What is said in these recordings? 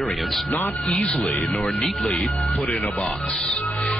experience not easily nor neatly put in a box.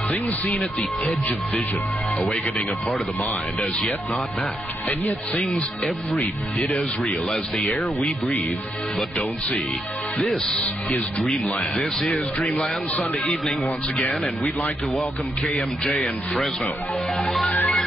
Things seen at the edge of vision, awakening a part of the mind as yet not mapped, and yet things every bit as real as the air we breathe but don't see. This is Dreamland. This is Dreamland Sunday evening once again, and we'd like to welcome KMJ in Fresno.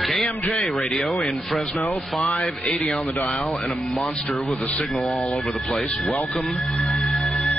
KMJ radio in Fresno, 580 on the dial, and a monster with a signal all over the place. Welcome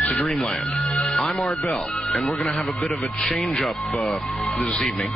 to Dreamland. I'm Art Bell, and we're going to have a bit of a change up uh, this evening.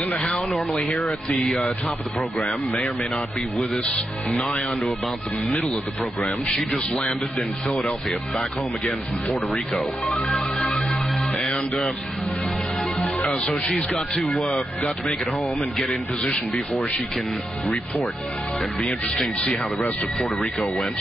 Linda Howe, normally here at the uh, top of the program, may or may not be with us nigh onto about the middle of the program. She just landed in Philadelphia, back home again from Puerto Rico. And uh, uh, so she's got to uh, got to make it home and get in position before she can report. It'll be interesting to see how the rest of Puerto Rico went.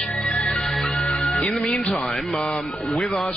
In the meantime, um, with us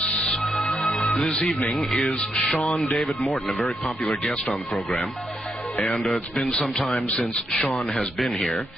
this evening is Sean David Morton, a very popular guest on the program. And uh, it's been some time since Sean has been here.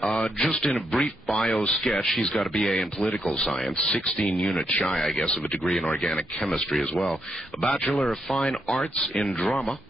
Uh, just in a brief bio sketch, he's got a BA in political science, 16 units shy, I guess, of a degree in organic chemistry as well. A Bachelor of Fine Arts in Drama.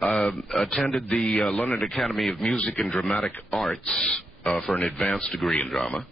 Uh, attended the uh, London Academy of Music and Dramatic Arts uh, for an advanced degree in drama.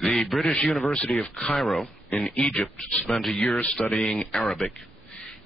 The British University of Cairo in Egypt spent a year studying Arabic,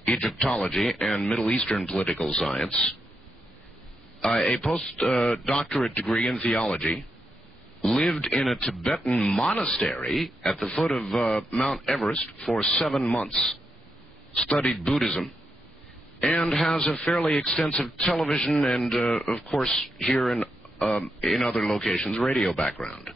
Egyptology, and Middle Eastern political science. Uh, a postdoctorate degree in theology. Lived in a Tibetan monastery at the foot of uh, Mount Everest for seven months. Studied Buddhism. And has a fairly extensive television and, uh, of course, here in, um, in other locations, radio background.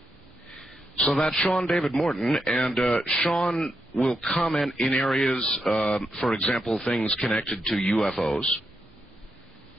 So that's Sean David Morton, and uh, Sean will comment in areas, uh, for example, things connected to UFOs.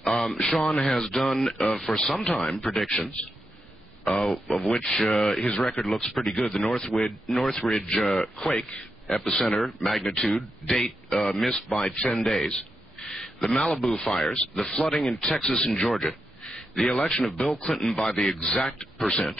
Um, Sean has done uh, for some time predictions, uh, of which uh, his record looks pretty good. The Northridge, Northridge uh, quake epicenter magnitude date missed by 10 days. The Malibu fires, the flooding in Texas and Georgia, the election of Bill Clinton by the exact percent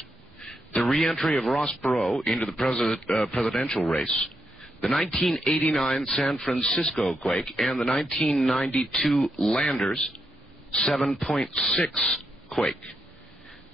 the reentry of Ross Perot into the president, uh, presidential race, the 1989 San Francisco quake, and the 1992 Landers 7.6 quake.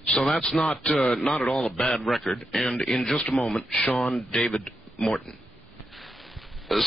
So that's not uh, not at all a bad record. And in just a moment, Sean David Morton.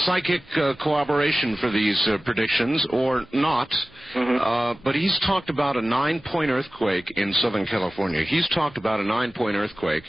Psychic uh, cooperation for these uh, predictions or not. Mm-hmm. Uh, but he's talked about a nine point earthquake in Southern California. He's talked about a nine point earthquake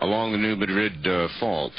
along the New Madrid uh, Fault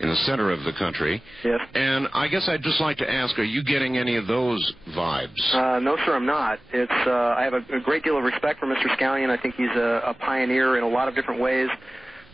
in the center of the country. Yes. And I guess I'd just like to ask, are you getting any of those vibes? Uh, no, sir, I'm not. It's uh, I have a, a great deal of respect for Mr. Scallion. I think he's a, a pioneer in a lot of different ways.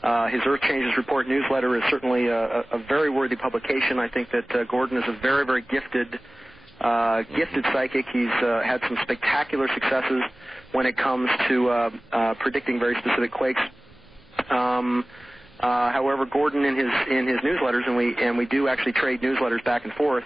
Uh, his Earth Changes Report newsletter is certainly a, a very worthy publication. I think that uh, Gordon is a very, very gifted, uh, gifted psychic. He's uh, had some spectacular successes when it comes to uh, uh, predicting very specific quakes. Um, uh, however, Gordon in his in his newsletters, and we and we do actually trade newsletters back and forth,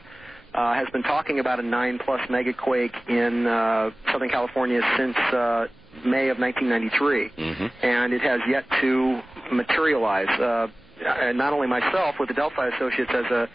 uh, has been talking about a nine plus megaquake in uh, Southern California since uh, May of 1993, mm-hmm. and it has yet to materialize. Uh, and not only myself with the Delphi Associates as a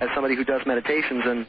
as somebody who does meditations and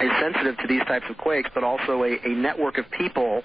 is sensitive to these types of quakes, but also a, a network of people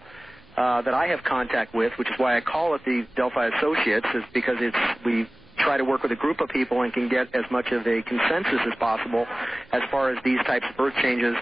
uh, that I have contact with, which is why I call it the Delphi Associates, is because it's we try to work with a group of people and can get as much of a consensus as possible as far as these types of earth changes.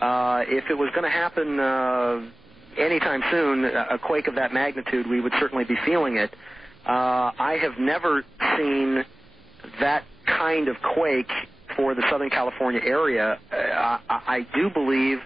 Uh, if it was going to happen uh, anytime soon, a quake of that magnitude, we would certainly be feeling it. Uh, I have never seen that kind of quake for the Southern California area. Uh, I, I do believe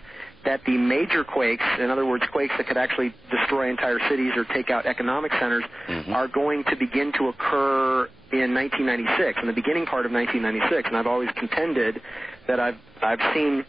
that the major quakes, in other words, quakes that could actually destroy entire cities or take out economic centers, mm-hmm. are going to begin to occur in 1996, in the beginning part of 1996. And I've always contended that I've I've seen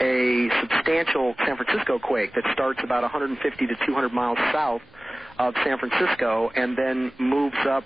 a substantial San Francisco quake that starts about 150 to 200 miles south of San Francisco and then moves up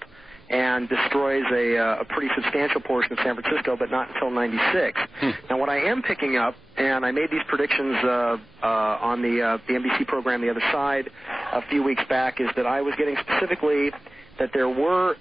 and destroys a, uh, a pretty substantial portion of San Francisco, but not until 96. Hmm. Now, what I am picking up, and I made these predictions uh, uh, on the, uh, the NBC program The Other Side a few weeks back, is that I was getting specifically that there were,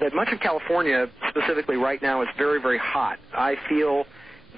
that much of California, specifically right now, is very, very hot. I feel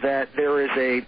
that there is a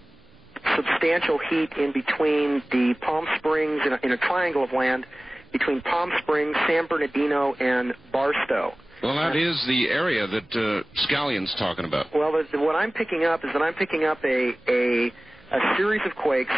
substantial heat in between the Palm Springs in a, in a triangle of land between Palm Springs, San Bernardino, and Barstow. Well, that is the area that uh, Scallion's talking about. Well, what I'm picking up is that I'm picking up a a, a series of quakes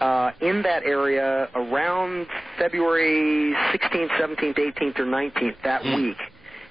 uh, in that area around February 16th, 17th, 18th, or 19th that mm. week.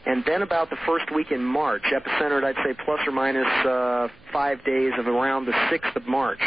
And then about the first week in March, epicentered, I'd say plus or minus uh, five days of around the 6th of March.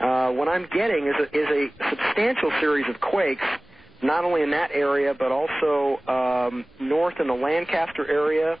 Uh, what I'm getting is a, is a substantial series of quakes not only in that area, but also um, north in the Lancaster area,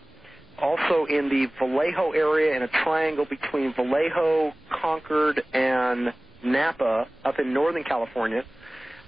also in the Vallejo area in a triangle between Vallejo, Concord, and Napa up in Northern California.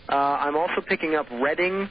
Uh, I'm also picking up Redding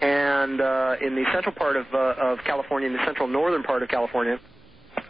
and uh, in the central part of, uh, of California, in the central northern part of California,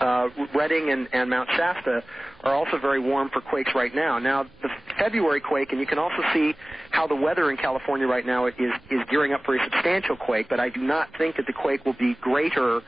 uh, Redding and, and Mount Shasta are also very warm for quakes right now. Now, the February quake, and you can also see how the weather in California right now is, is gearing up for a substantial quake, but I do not think that the quake will be greater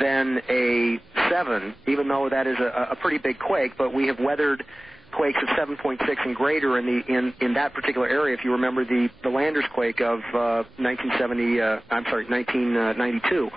than a 7, even though that is a, a pretty big quake, but we have weathered quakes of 7.6 and greater in the in in that particular area. If you remember the the Landers quake of uh, 1970, uh, I'm sorry, 1992.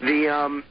The um,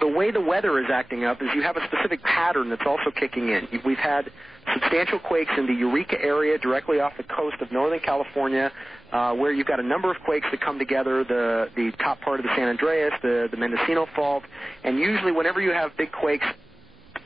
the way the weather is acting up is you have a specific pattern that's also kicking in. We've had substantial quakes in the Eureka area directly off the coast of Northern California, uh, where you've got a number of quakes that come together, the, the top part of the San Andreas, the, the Mendocino Fault, and usually whenever you have big quakes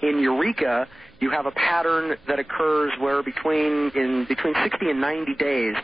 in Eureka, you have a pattern that occurs where between in between 60 and 90 days,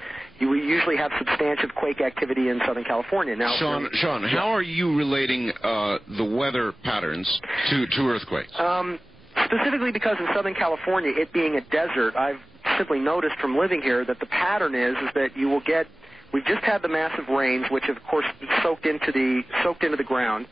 you usually have substantial quake activity in Southern California. Now, Sean, Sean, how are you relating uh, the weather patterns to to earthquakes? Um, specifically because in Southern California, it being a desert, I've simply noticed from living here that the pattern is is that you will get. We've just had the massive rains, which of course soaked into the soaked into the ground.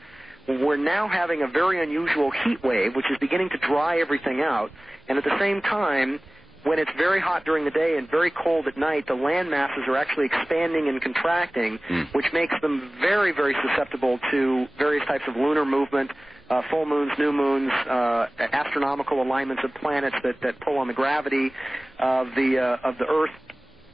We're now having a very unusual heat wave, which is beginning to dry everything out. And at the same time, when it's very hot during the day and very cold at night, the land masses are actually expanding and contracting, mm. which makes them very, very susceptible to various types of lunar movement, uh, full moons, new moons, uh, astronomical alignments of planets that, that pull on the gravity of the uh, of the Earth,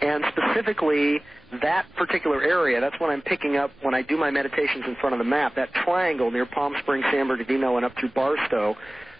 and specifically that particular area, that's what I'm picking up when I do my meditations in front of the map. That triangle near Palm Springs, San Bernardino, and up through Barstow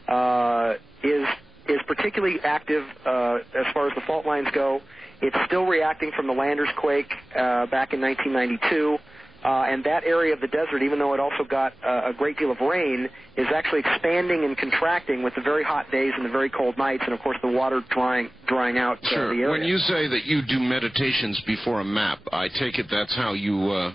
uh, is is particularly active uh, as far as the fault lines go. It's still reacting from the Landers quake uh, back in 1992. Uh, and that area of the desert, even though it also got uh, a great deal of rain, is actually expanding and contracting with the very hot days and the very cold nights, and of course the water drying drying out uh, sure. the area. When you say that you do meditations before a map, I take it that's how you uh,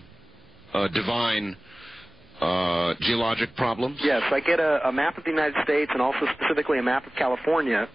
uh, divine uh, geologic problems. Yes, I get a, a map of the United States and also specifically a map of California.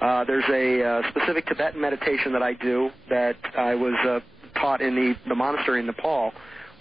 Uh, there's a uh, specific Tibetan meditation that I do that I was uh, taught in the, the monastery in Nepal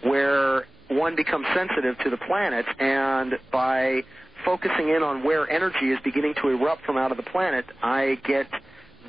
where one becomes sensitive to the planet, and by focusing in on where energy is beginning to erupt from out of the planet, I get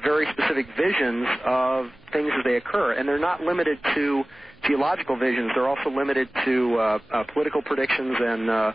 very specific visions of things as they occur. And they're not limited to geological visions, they're also limited to uh, uh, political predictions and uh,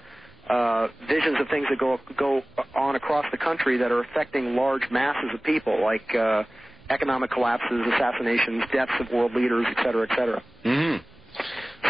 uh, visions of things that go go on across the country that are affecting large masses of people, like uh, economic collapses, assassinations, deaths of world leaders, et cetera, et cetera. Mm-hmm.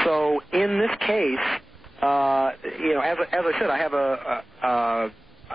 So in this case, uh, you know, as, as I said, I have a, a, a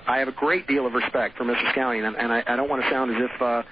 I have a great deal of respect for Mr. Scallion, and, and I, I don't want to sound as if uh,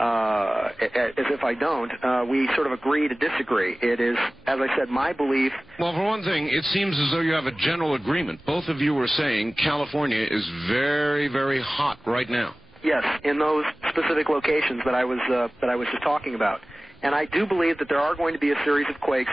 uh, as if I don't. Uh, we sort of agree to disagree. It is, as I said, my belief. Well, for one thing, it seems as though you have a general agreement. Both of you were saying California is very, very hot right now. Yes, in those specific locations that I was uh, that I was just talking about, and I do believe that there are going to be a series of quakes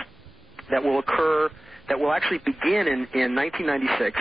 that will occur, that will actually begin in, in 1996.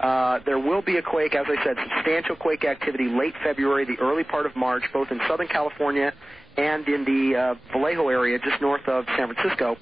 Uh, there will be a quake, as I said, substantial quake activity late February, the early part of March, both in Southern California and in the uh, Vallejo area just north of San Francisco.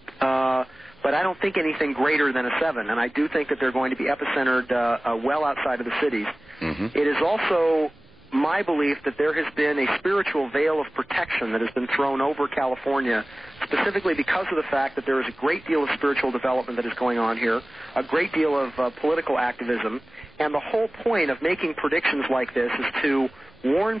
Uh, but I don't think anything greater than a 7, and I do think that they're going to be epicentered uh, uh, well outside of the cities. Mm-hmm. It is also my belief that there has been a spiritual veil of protection that has been thrown over California, specifically because of the fact that there is a great deal of spiritual development that is going on here, a great deal of uh, political activism, And the whole point of making predictions like this is to warn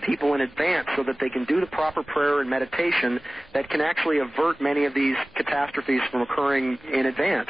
people in advance so that they can do the proper prayer and meditation that can actually avert many of these catastrophes from occurring in advance.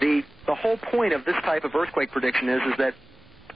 The the whole point of this type of earthquake prediction is is that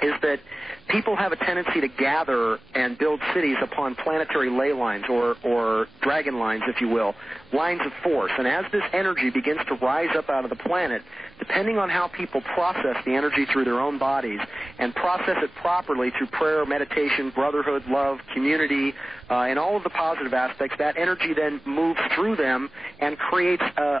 is that people have a tendency to gather and build cities upon planetary ley lines or, or dragon lines, if you will, lines of force. And as this energy begins to rise up out of the planet, depending on how people process the energy through their own bodies and process it properly through prayer, meditation, brotherhood, love, community, uh, and all of the positive aspects, that energy then moves through them and creates a,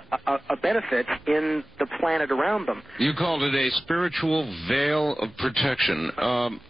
a, a benefit in the planet around them. You called it a spiritual veil of protection. Um,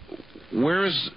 where is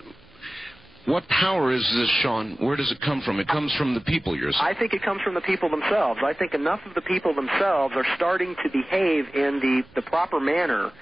what power is this, Sean? Where does it come from? It comes from the people, you're saying. I think it comes from the people themselves. I think enough of the people themselves are starting to behave in the, the proper manner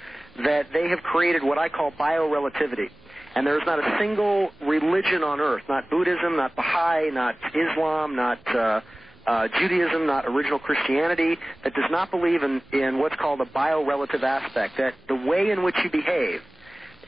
that they have created what I call biorelativity. And there's not a single religion on earth, not Buddhism, not Baha'i, not Islam, not uh, uh, Judaism, not original Christianity, that does not believe in, in what's called a biorelative aspect, that the way in which you behave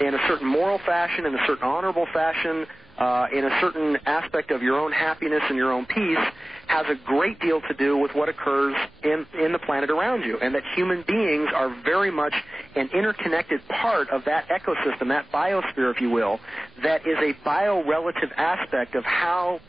in a certain moral fashion, in a certain honorable fashion, uh, in a certain aspect of your own happiness and your own peace has a great deal to do with what occurs in, in the planet around you, and that human beings are very much an interconnected part of that ecosystem, that biosphere, if you will, that is a biorelative aspect of how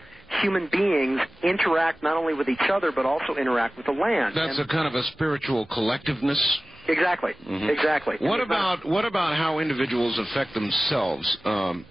human beings interact not only with each other but also interact with the land. That's and a kind of a spiritual collectiveness. Exactly. Mm-hmm. Exactly. What about what about how individuals affect themselves? Um,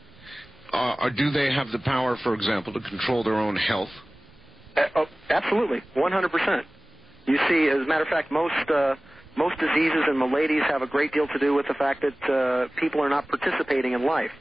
uh, do they have the power, for example, to control their own health? Uh, oh, absolutely, 100%. You see, as a matter of fact, most uh, most diseases and maladies have a great deal to do with the fact that uh, people are not participating in life,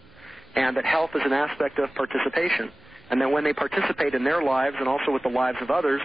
and that health is an aspect of participation. And that when they participate in their lives and also with the lives of others,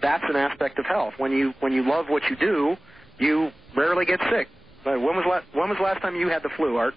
that's an aspect of health. When you when you love what you do, you rarely get sick. When was la- when was the last time you had the flu, Art?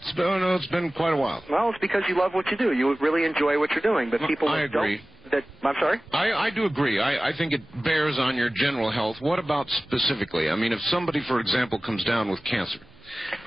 It's been, oh, no, it's been quite a while. Well, it's because you love what you do. You really enjoy what you're doing. But people I agree. don't. That I'm sorry. I, I do agree. I, I think it bears on your general health. What about specifically? I mean, if somebody, for example, comes down with cancer,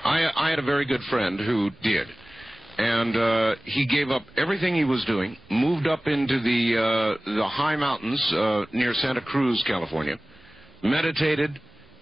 I I had a very good friend who did, and uh, he gave up everything he was doing, moved up into the uh, the high mountains uh, near Santa Cruz, California, meditated,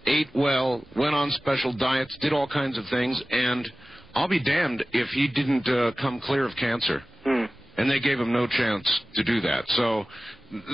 ate well, went on special diets, did all kinds of things, and I'll be damned if he didn't uh, come clear of cancer. Mm. And they gave him no chance to do that. So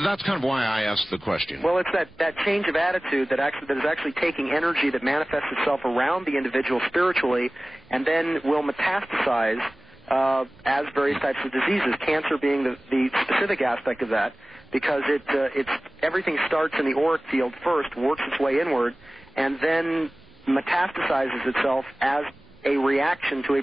that's kind of why I asked the question. Well, it's that, that change of attitude that actually that is actually taking energy that manifests itself around the individual spiritually, and then will metastasize uh, as various types of diseases. Cancer being the, the specific aspect of that, because it uh, it's everything starts in the auric field first, works its way inward, and then metastasizes itself as a reaction to a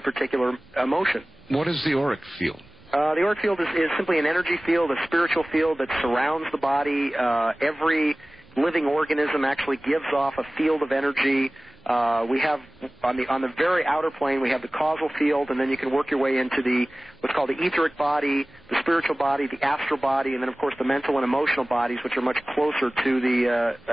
particular emotion. What is the auric field? Uh, the auric field is, is simply an energy field, a spiritual field that surrounds the body. Uh, every living organism actually gives off a field of energy uh, we have on the on the very outer plane we have the causal field, and then you can work your way into the what's called the etheric body, the spiritual body, the astral body, and then of course the mental and emotional bodies, which are much closer to the uh,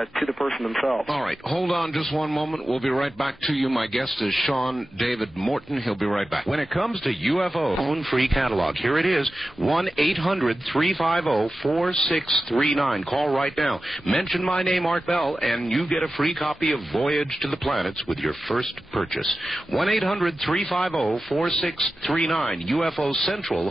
uh, to the person themselves. All right, hold on just one moment. We'll be right back to you. My guest is Sean David Morton. He'll be right back. When it comes to UFO phone free catalog, here it is: one eight hundred three five zero four six three nine. Call right now. Mention my name, Art Bell, and you get a free copy of Voyage to the planets with your first purchase. 1 800 350 4639 UFO Central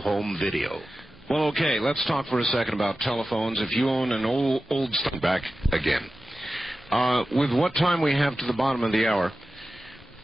Home Video. Well, okay, let's talk for a second about telephones. If you own an old, old stuff back again. Uh, with what time we have to the bottom of the hour,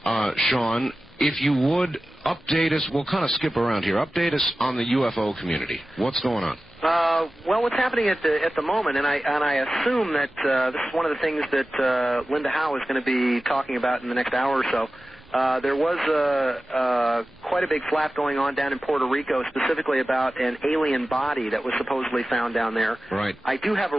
uh, Sean, if you would update us, we'll kind of skip around here. Update us on the UFO community. What's going on? Uh, well, what's happening at the at the moment, and I and I assume that uh, this is one of the things that uh, Linda Howe is going to be talking about in the next hour or so. Uh, there was a, uh, quite a big flap going on down in Puerto Rico, specifically about an alien body that was supposedly found down there. Right. I do have a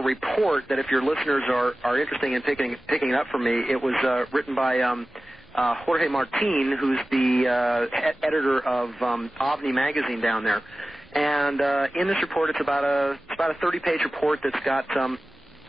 report that if your listeners are, are interested in picking picking it up for me, it was uh, written by um, uh, Jorge Martin, who's the uh, editor of um, OVNI magazine down there. And uh, in this report, it's about a it's about a 30-page report that's got um,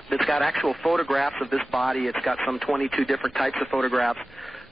that's got actual photographs of this body. It's got some 22 different types of photographs.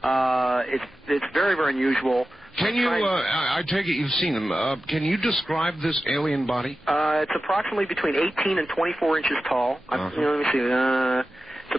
Uh, it's it's very very unusual. Can you? Uh, I take it you've seen them. Uh, can you describe this alien body? Uh, it's approximately between 18 and 24 inches tall. Uh-huh. You know, let me see. Uh,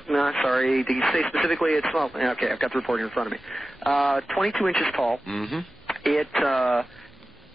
no, sorry. Did you say specifically? It's well. Okay, I've got the report here in front of me. Uh, 22 inches tall. Mm-hmm. It uh,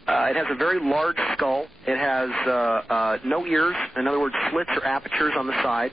uh, it has a very large skull. It has uh, uh, no ears. In other words, slits or apertures on the side.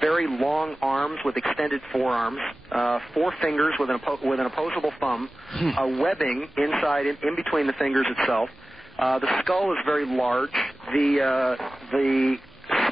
Very long arms with extended forearms. Uh, four fingers with an, oppo- with an opposable thumb. A webbing inside, in, in between the fingers itself. Uh, the skull is very large. The uh, the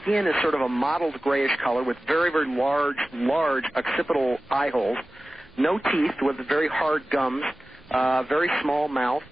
skin is sort of a mottled grayish color with very very large large occipital eye holes. No teeth with very hard gums. Uh, very small mouth.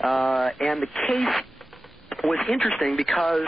Uh, and the case was interesting because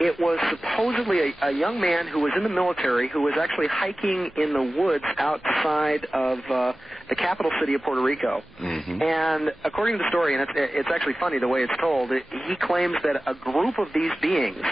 it was supposedly a, a young man who was in the military who was actually hiking in the woods outside of uh, the capital city of Puerto Rico. Mm-hmm. And according to the story, and it's, it's actually funny the way it's told, it, he claims that a group of these beings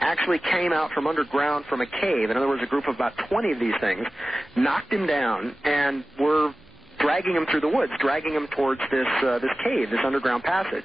actually came out from underground from a cave. In other words, a group of about 20 of these things knocked him down and were dragging him through the woods, dragging him towards this uh, this cave, this underground passage.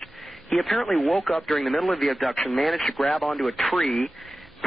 He apparently woke up during the middle of the abduction, managed to grab onto a tree,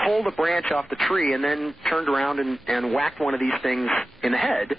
pulled a branch off the tree, and then turned around and, and whacked one of these things in the head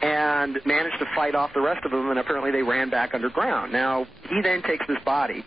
and managed to fight off the rest of them, and apparently they ran back underground. Now, he then takes this body,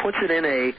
puts it in a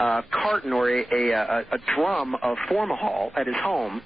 uh, carton or a, a, a, a drum of formahol at his home,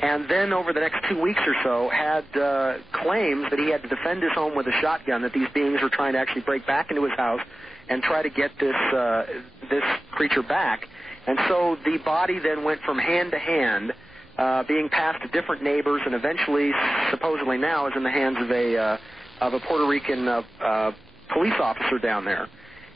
and then over the next two weeks or so had uh, claims that he had to defend his home with a shotgun, that these beings were trying to actually break back into his house and try to get this uh, this creature back. And so the body then went from hand to hand, uh, being passed to different neighbors, and eventually, supposedly now, is in the hands of a uh, of a Puerto Rican uh, uh, police officer down there.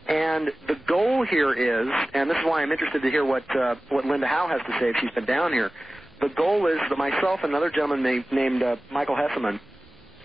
And the goal here is, and this is why I'm interested to hear what uh, what Linda Howe has to say if she's been down here. The goal is that myself and another gentleman named, named uh, Michael Hesemann,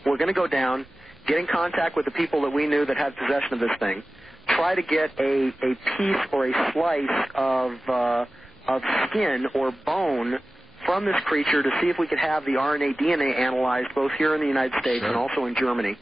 we're going to go down, get in contact with the people that we knew that had possession of this thing, try to get a, a piece or a slice of uh, of skin or bone from this creature to see if we could have the RNA DNA analyzed both here in the United States and also in Germany,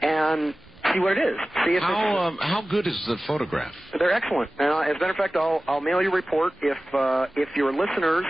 and see what it is. See if How um, how good is the photograph? they're excellent. Uh, as a matter of fact, I'll I'll mail you a report if uh, if your listeners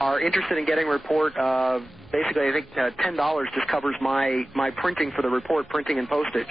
are interested in getting a report. Uh, basically, I think uh, ten dollars just covers my my printing for the report, printing and postage.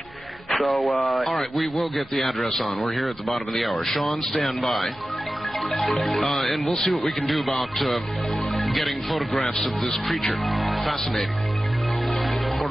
So uh, All right, we will get the address on. We're here at the bottom of the hour. Sean, stand by. Uh, and we'll see what we can do about uh, getting photographs of this creature. Fascinating.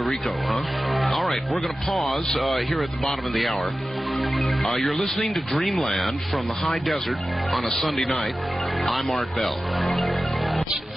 Puerto Rico, huh? All right, we're going to pause uh, here at the bottom of the hour. Uh, you're listening to Dreamland from the high desert on a Sunday night. I'm Art Bell.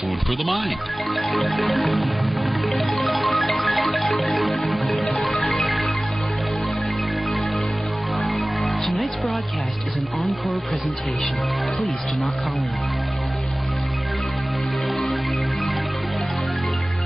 Food for the mind. Tonight's broadcast is an encore presentation. Please do not call in.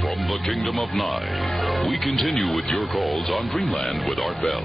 From the Kingdom of Nye, we continue with your calls on Dreamland with Art Bell.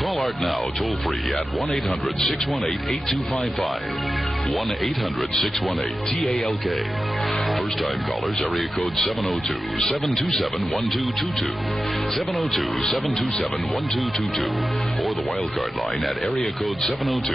Call Art now toll free at 1 800 618 8255. 1 800 618 TALK. First time callers, area code 702 727 1222. 702 727 1222. Or the wildcard line at area code 702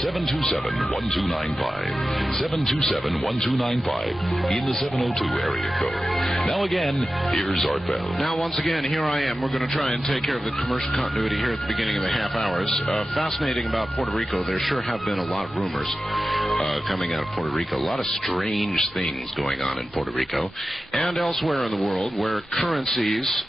727 1295. 727 1295 in the 702 area code. Now again, here's Art Bell. Now, once again, here I am. We're going to try and take care of the commercial continuity here at the beginning of the half hours. Uh, fascinating about Puerto Rico. There sure have been a lot of rumors uh, coming out of Puerto Rico. A lot of strange things going on in Puerto Rico and elsewhere in the world where currencies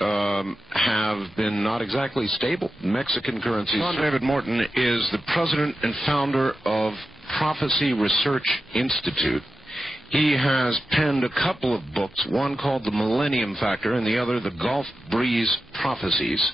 um, have been not exactly stable. Mexican currencies. Sean David Morton is the president and founder of Prophecy Research Institute. He has penned a couple of books, one called The Millennium Factor and the other The Gulf Breeze Prophecies.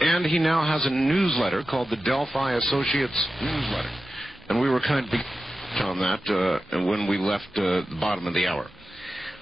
And he now has a newsletter called the Delphi Associates Newsletter. And we were kind of on that uh, when we left uh, the bottom of the hour.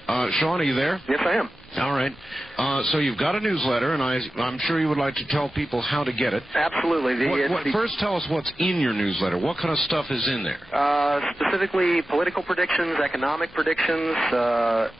Uh, Sean, are you there? yes, I am. All right. Uh, so you've got a newsletter, and I, I'm sure you would like to tell people how to get it. Absolutely. The, What, what, the- first, tell us what's in your newsletter. What kind of stuff is in there? Uh, specifically, political predictions, economic predictions, uh,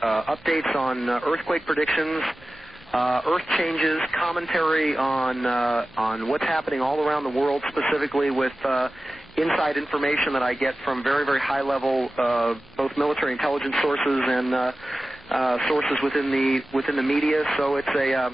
uh, updates on uh, earthquake predictions, uh, Earth changes, commentary on uh, on what's happening all around the world, specifically with uh, inside information that I get from very very high level uh, both military intelligence sources and uh, uh, sources within the within the media. So it's a uh,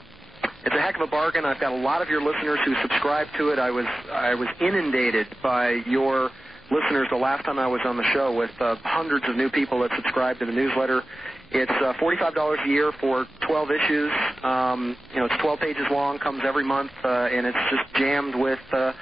it's a heck of a bargain. I've got a lot of your listeners who subscribe to it. I was I was inundated by your listeners the last time I was on the show with uh, hundreds of new people that subscribe to the newsletter. It's uh, $45 a year for 12 issues. Um, you know, it's 12 pages long, comes every month, uh, and it's just jammed with uh,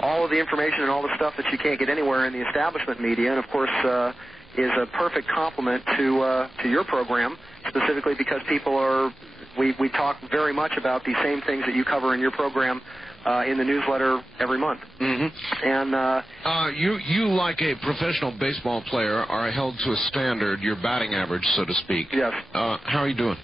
all of the information and all the stuff that you can't get anywhere in the establishment media. And of course, uh, is a perfect complement to uh, to your program, specifically because people are we we talk very much about the same things that you cover in your program uh, in the newsletter every month. Mm-hmm. And uh, Uh, you, you, like a professional baseball player, are held to a standard, your batting average, so to speak. yes, Uh, how are you doing?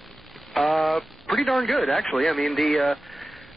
uh, pretty darn good actually. I mean the. Uh,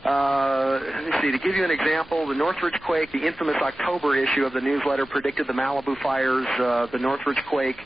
uh, let me see. To give you an example, the Northridge quake, the infamous October issue of the newsletter, predicted the Malibu fires. Uh, the Northridge quake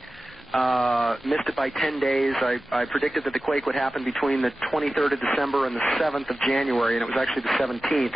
uh, missed it by 10 days. I, I predicted that the quake would happen between the 23rd of December and the 7th of January, and it was actually the 17th.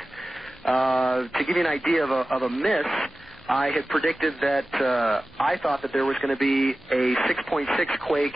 Uh, to give you an idea of a, of a miss, I had predicted that uh, I thought that there was going to be a 6.6 quake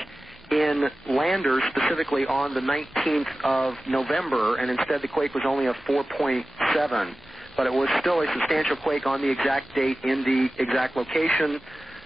in Landers, specifically on the 19th of November, and instead the quake was only a 4.7. But it was still a substantial quake on the exact date in the exact location.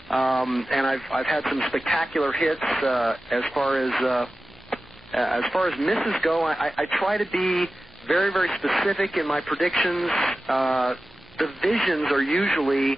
Um, and I've I've had some spectacular hits uh, as far as uh, as far as misses go. I, I try to be very very specific in my predictions. Uh, the visions are usually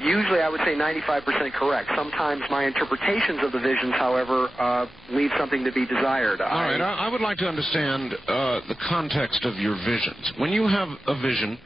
usually I would say 95% correct. Sometimes my interpretations of the visions, however, uh, leave something to be desired. All right, I, I would like to understand uh, the context of your visions. When you have a vision,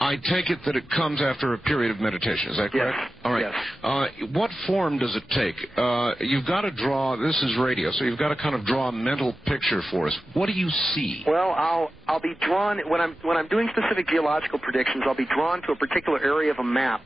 I take it that it comes after a period of meditation. Is that correct? Yes. All right. Yes. Uh, what form does it take? Uh, you've got to draw. This is radio, so you've got to kind of draw a mental picture for us. What do you see? Well, I'll I'll be drawn when I'm when I'm doing specific geological predictions. I'll be drawn to a particular area of a map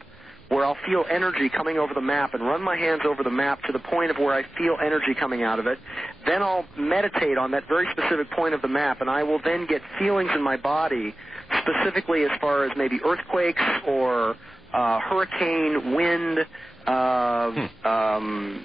where I'll feel energy coming over the map and run my hands over the map to the point of where I feel energy coming out of it. Then I'll meditate on that very specific point of the map, and I will then get feelings in my body, specifically as far as maybe earthquakes or uh, hurricane, wind, uh, um,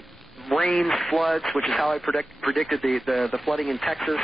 rains, floods, which is how I predict, predicted the, the, the flooding in Texas.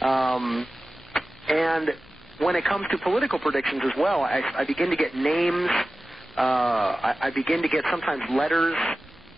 Um, and when it comes to political predictions as well, I, I begin to get names. Uh, I, I begin to get sometimes letters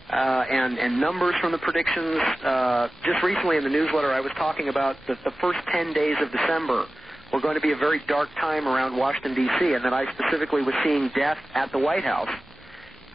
uh, and, and numbers from the predictions. Uh, just recently in the newsletter, I was talking about that the first 10 days of December were going to be a very dark time around Washington, D.C., and that I specifically was seeing death at the White House.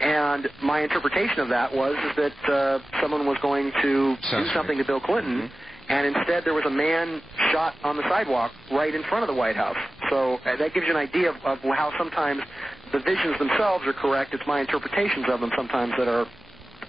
And my interpretation of that was is that uh, someone was going to Sounds do something to Bill Clinton, and instead there was a man shot on the sidewalk right in front of the White House. So uh, that gives you an idea of, of how sometimes the visions themselves are correct. It's my interpretations of them sometimes that are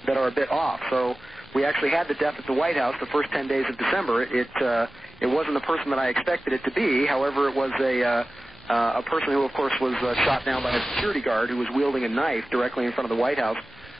that are a bit off. So we actually had the death at the White House the first 10 days of December. It uh, it wasn't the person that I expected it to be. However, it was a uh, uh, a person who, of course, was uh, shot down by a security guard who was wielding a knife directly in front of the White House.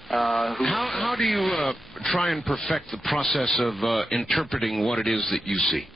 Uh, who, How, how do you uh, try and perfect the process of uh, interpreting what it is that you see?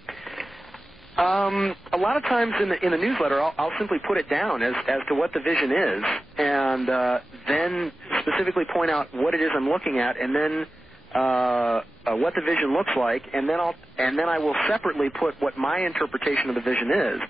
Um, a lot of times in the in the newsletter, I'll, I'll simply put it down as as to what the vision is, and uh, then specifically point out what it is I'm looking at, and then uh, uh, what the vision looks like, and then I'll and then I will separately put what my interpretation of the vision is.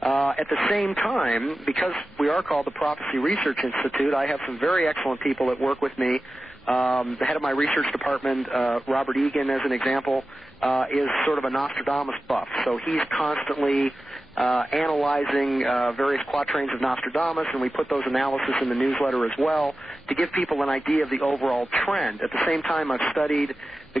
Uh, at the same time, because we are called the Prophecy Research Institute, I have some very excellent people that work with me. Um, the head of my research department, uh, Robert Egan, as an example, uh, is sort of a Nostradamus buff. So he's constantly uh, analyzing uh, various quatrains of Nostradamus, and we put those analyses in the newsletter as well to give people an idea of the overall trend. At the same time, I've studied the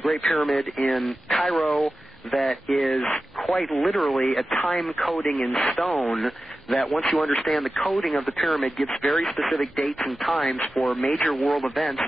Great Pyramid in Cairo that is quite literally a time coding in stone that once you understand the coding of the pyramid gives very specific dates and times for major world events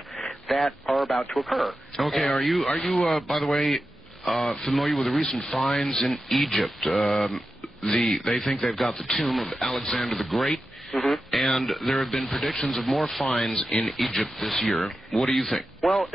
that are about to occur. Okay, are you are you uh, by the way uh, familiar with the recent finds in Egypt? Um, the they think they've got the tomb of Alexander the Great Mm-hmm. And there have been predictions of more finds in Egypt this year. What do you think? Well,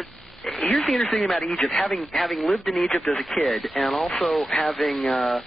here's the interesting thing about Egypt. Having having lived in Egypt as a kid, and also having uh,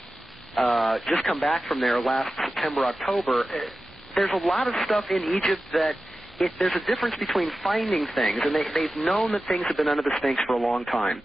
uh, just come back from there last September, October, uh, there's a lot of stuff in Egypt that it, there's a difference between finding things, and they, they've known that things have been under the Sphinx for a long time.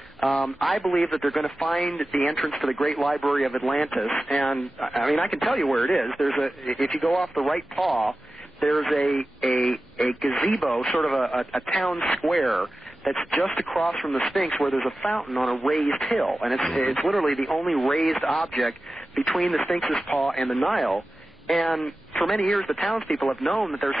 Um, I believe that they're going to find the entrance to the Great Library of Atlantis, and I mean I can tell you where it is. There's a if you go off the right paw, there's a a, a gazebo, sort of a, a, a town square that's just across from the Sphinx where there's a fountain on a raised hill, and it's it's literally the only raised object between the Sphinx's paw and the Nile. And for many years, the townspeople have known that there's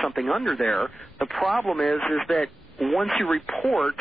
something under there. The problem is, is that once you report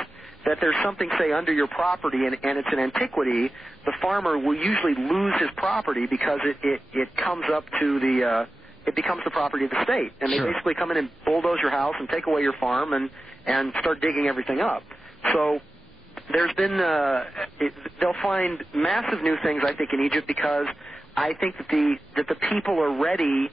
that there's something, say, under your property and, and it's an antiquity, the farmer will usually lose his property because it, it, it comes up to the, uh, it becomes the property of the state. And they Sure. basically come in and bulldoze your house and take away your farm and, and start digging everything up. So there's been, uh, it, they'll find massive new things, I think, in Egypt because I think that the, that the people are ready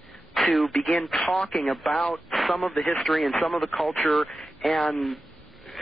to begin talking about some of the history and some of the culture and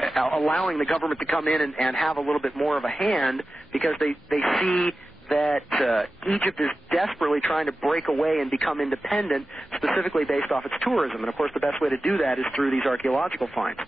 uh, allowing the government to come in and, and have a little bit more of a hand because they, they see that uh, Egypt is desperately trying to break away and become independent, specifically based off its tourism. And of course, the best way to do that is through these archaeological finds.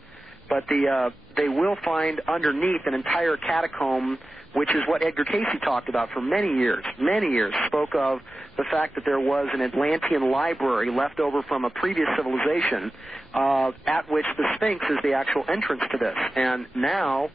But the uh, they will find underneath an entire catacomb, which is what Edgar Cayce talked about for many years. Many years spoke of the fact that there was an Atlantean library left over from a previous civilization, uh, at which the Sphinx is the actual entrance to this. And now.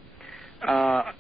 Uh,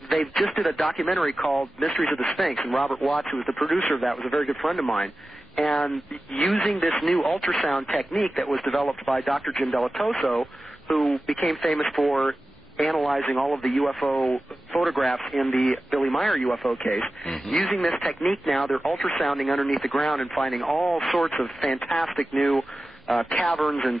they just did a documentary called Mysteries of the Sphinx, and Robert Watts, who was the producer of that, was a very good friend of mine. And using this new ultrasound technique that was developed by Dr. Jim Dilettoso, who became famous for analyzing all of the UFO photographs in the Billy Meier UFO case. Using this technique now, they're ultrasounding underneath the ground and finding all sorts of fantastic new uh, caverns and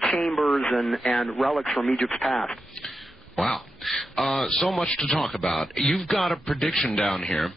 chambers and, and relics from Egypt's past. Wow. Uh, so much to talk about. You've got a prediction down here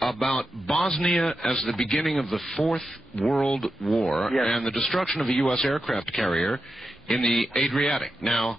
about Bosnia as the beginning of the Fourth World War Yes. and the destruction of a U.S. aircraft carrier in the Adriatic. Now,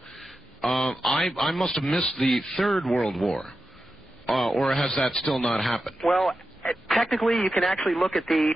uh, I, I must have missed the Third World War, uh, or has that still not happened? Well, uh, technically, you can actually look at the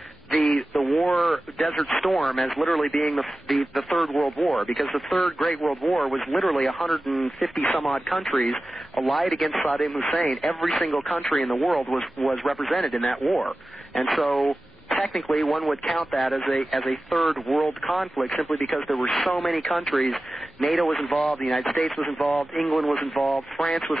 the the war Desert Storm as literally being the, the the Third World War because the Third Great World War was literally 150 some odd countries allied against Saddam Hussein. Every single country in the world was was represented in that war, and so technically one would count that as a as a third world conflict simply because there were so many countries. NATO was involved, the United States was involved, England was involved, France was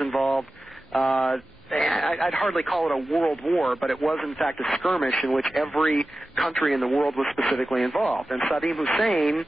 involved. Uh, I'd hardly call it a world war, but it was in fact a skirmish in which every country in the world was specifically involved. And Saddam Hussein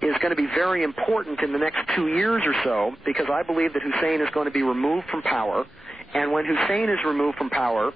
is going to be very important in the next two years or so because I believe that Hussein is going to be removed from power. And when Hussein is removed from power,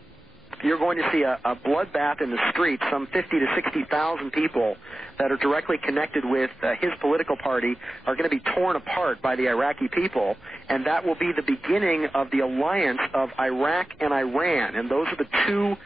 you're going to see a, a bloodbath in the streets. Some 50 to 60,000 people that are directly connected with uh, his political party are going to be torn apart by the Iraqi people, and that will be the beginning of the alliance of Iraq and Iran. And those are the two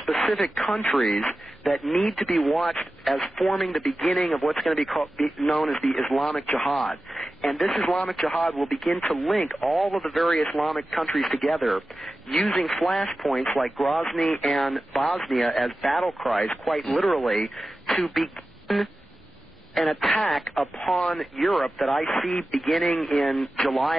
specific countries that need to be watched as forming the beginning of what's going to be, called, be known as the Islamic Jihad. And this Islamic Jihad will begin to link all of the various Islamic countries together using flashpoints like Grozny and Bosnia as battle cries, quite literally, to begin Mm-hmm. an attack upon Europe that I see beginning in July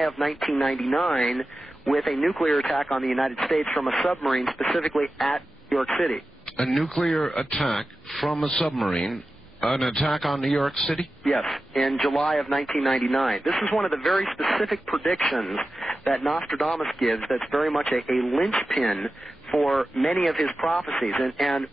of 1999 with a nuclear attack on the United States from a submarine, specifically at New York City. A nuclear attack from a submarine, an attack on New York City? Yes, in July of 1999. This is one of the very specific predictions that Nostradamus gives that's very much a, a linchpin for many of his prophecies. And, and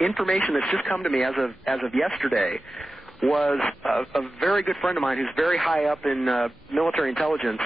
information that's just come to me as of, as of yesterday was a, a very good friend of mine who's very high up in uh, military intelligence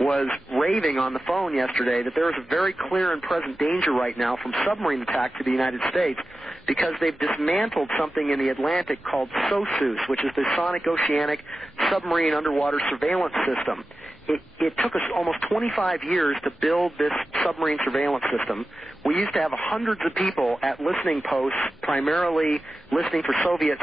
was raving on the phone yesterday that there is a very clear and present danger right now from submarine attack to the United States because they've dismantled something in the Atlantic called SOSUS, which is the Sonic Oceanic Submarine Underwater Surveillance System. It, it took us almost 25 years to build this submarine surveillance system. We used to have hundreds of people at listening posts, primarily listening for Soviet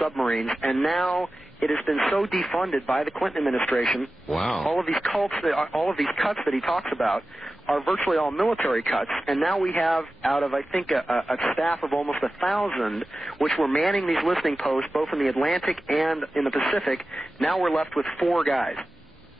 submarines, and now it has been so defunded by the Clinton administration. Wow. All of these cults, that, all of these cuts that he talks about, are virtually all military cuts, and now we have out of I think a, a staff of almost a thousand, which were manning these listening posts both in the Atlantic and in the Pacific. Now we're left with four guys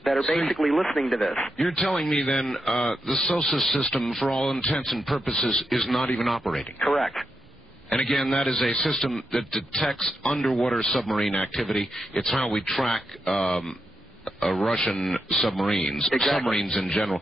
that are So basically listening to this. You're telling me then uh, the SOSUS system, for all intents and purposes, is not even operating. Correct. And again, that is a system that detects underwater submarine activity. It's how we track um, uh, Russian submarines, Exactly. submarines in general.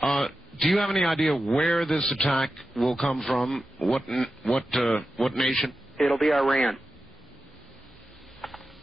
Uh, do you have any idea where this attack will come from? What what uh, what nation? It'll be Iran.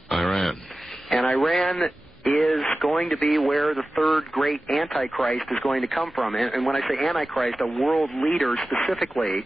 Iran. And Iran is going to be where the third great Antichrist is going to come from. And, and when I say Antichrist, a world leader specifically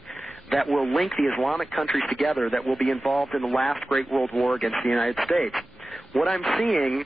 that will link the Islamic countries together that will be involved in the last great world war against the United States. What I'm seeing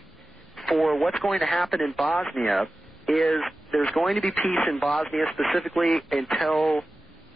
for what's going to happen in Bosnia is there's going to be peace in Bosnia specifically until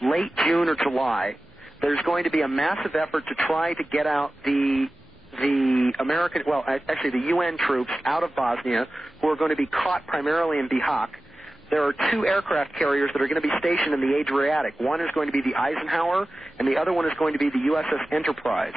late June or July. There's going to be a massive effort to try to get out the the American, well, actually the UN troops out of Bosnia who are going to be caught primarily in Bihać. There are two aircraft carriers that are going to be stationed in the Adriatic. One is going to be the Eisenhower, and the other one is going to be the USS Enterprise.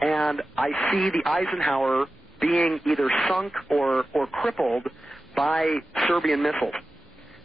And I see the Eisenhower being either sunk or, or crippled by Serbian missiles.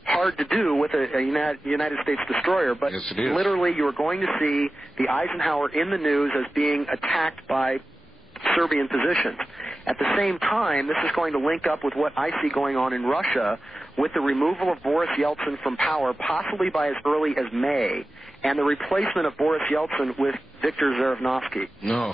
Hard to do with a, a United, States destroyer, but Yes, literally you are going to see the Eisenhower in the news as being attacked by Serbian positions. At the same time, this is going to link up with what I see going on in Russia with the removal of Boris Yeltsin from power, possibly by as early as May, and the replacement of Boris Yeltsin with Viktor Zhirinovsky. No.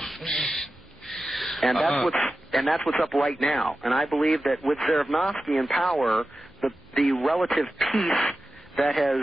And that's Uh-uh. what's and that's what's up right now. And I believe that with Zhirinovsky in power, the the relative peace that has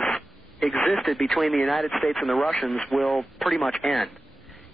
existed between the United States and the Russians will pretty much end.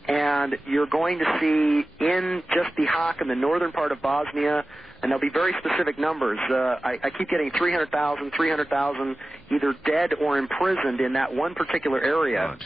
And you're going to see in just the Bihać in the northern part of Bosnia, and there'll be very specific numbers. Uh, I, I keep getting 300,000, 300,000 either dead or imprisoned in that one particular area.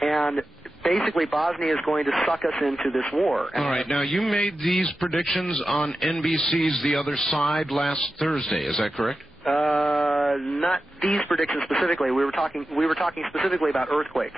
And basically, Bosnia is going to suck us into this war. All right. Now you made these predictions on NBC's The Other Side last Thursday. Is that correct? Uh, not these predictions specifically. We were talking. We were talking specifically about earthquakes.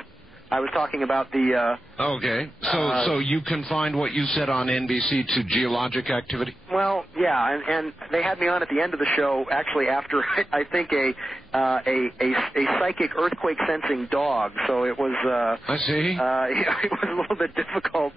I was talking about the. Uh, Okay. So Uh, so you confined what you said on NBC to geologic activity. well, yeah, and, and they had me on at the end of the show. Actually, after I think a uh, a, a a psychic earthquake sensing dog. So it was. Uh, I see. uh, it was a little bit difficult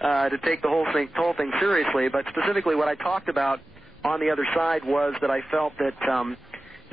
uh, to take the whole thing, the whole thing seriously. But specifically, what I talked about on the other side was that I felt that um,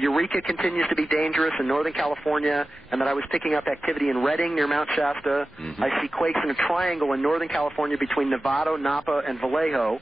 Eureka continues to be dangerous in Northern California, and that I was picking up activity in Redding near Mount Shasta. Mm-hmm. I see quakes in a triangle in Northern California between Novato, Napa, and Vallejo.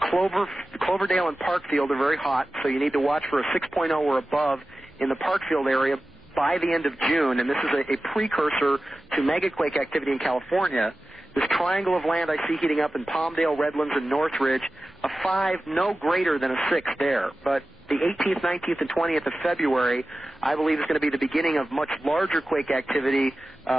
Clover, Cloverdale and Parkfield are very hot, so you need to watch for a 6.0 or above in the Parkfield area by the end of June, and this is a, a precursor to megaquake activity in California. This triangle of land I see heating up in Palmdale, Redlands, and Northridge, a five, no greater than a six there. But the 18th, 19th, and 20th of February, I believe is going to be the beginning of much larger quake activity uh,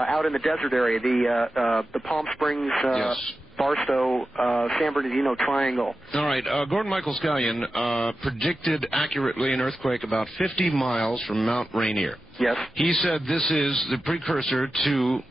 out in the desert area, the uh, uh, the Palm Springs, uh, Yes. Barstow, uh, San Bernardino triangle. All right. Uh, Gordon Michael Scallion uh, predicted accurately an earthquake about 50 miles from Mount Rainier. Yes. He said this is the precursor to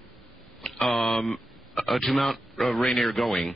um, uh, to Mount uh, Rainier going,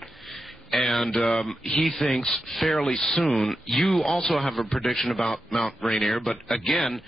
and um, he thinks fairly soon. You also have a prediction about Mount Rainier, but again,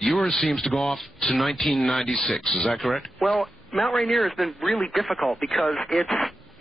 yours seems to go off to 1996. Is that correct? Well, Mount Rainier has been really difficult because it's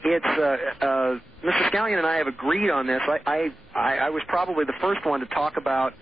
it's uh, uh, Mr. Scallion and I have agreed on this. I I, I was probably the first one to talk about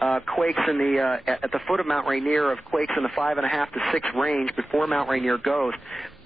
uh, quakes in the uh, at the foot of Mount Rainier of quakes in the five and a half to six range before Mount Rainier goes.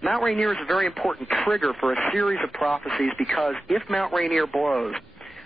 Mount Rainier is a very important trigger for a series of prophecies because if Mount Rainier blows,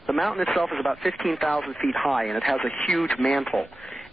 the mountain itself is about 15,000 feet high and it has a huge mantle.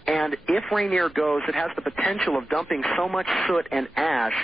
And if Rainier goes, it has the potential of dumping so much soot and ash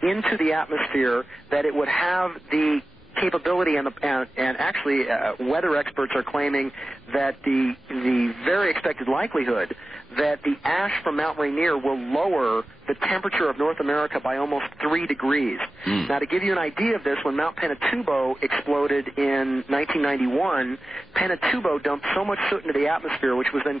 into the atmosphere that it would have the capability and, the, and, and actually uh, weather experts are claiming that the the very expected likelihood that the ash from Mount Rainier will lower the temperature of North America by almost three degrees. Mm. Now, to give you an idea of this, when Mount Pinatubo exploded in 1991, Pinatubo dumped so much soot into the atmosphere, which was then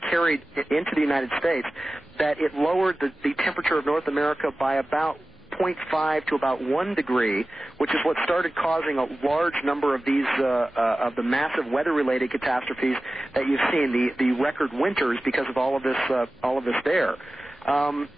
carried into the United States, that it lowered the, the temperature of North America by about 0.5 to about 1 degree, which is what started causing a large number of these uh, uh, of the massive weather-related catastrophes that you've seen, the the record winters because of all of this uh, all of this there. Um,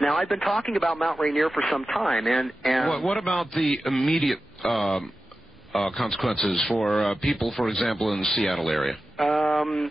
now I've been talking about Mount Rainier for some time, and and what, what about the immediate um, uh, consequences for uh, people, for example, in the Seattle area? Um,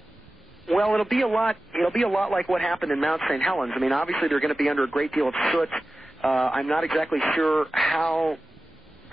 well, it'll be a lot. It'll be a lot like what happened in Mount St. Helens. I mean, obviously they're going to be under a great deal of soot. Uh, I'm not exactly sure how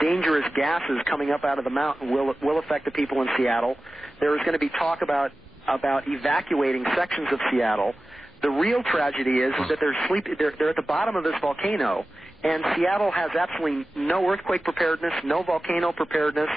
dangerous gases coming up out of the mountain will will affect the people in Seattle. There is going to be talk about about evacuating sections of Seattle. The real tragedy is, that they're sleep they're, they're at the bottom of this volcano, and Seattle has absolutely no earthquake preparedness, no volcano preparedness.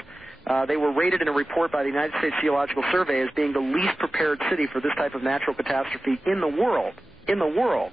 Uh, they were rated in a report by the United States Geological Survey as being the least prepared city for this type of natural catastrophe in the world. In the world.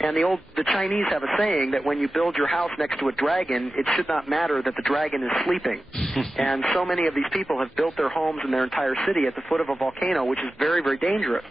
And the old the Chinese have a saying that when you build your house next to a dragon, it should not matter that the dragon is sleeping. and so many of these people have built their homes and their entire city at the foot of a volcano, which is very very dangerous.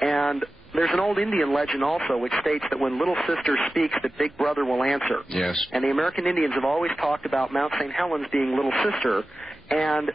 And there's an old Indian legend also which states that when little sister speaks, that big brother will answer. Yes. And the American Indians have always talked about Mount St. Helens being little sister, and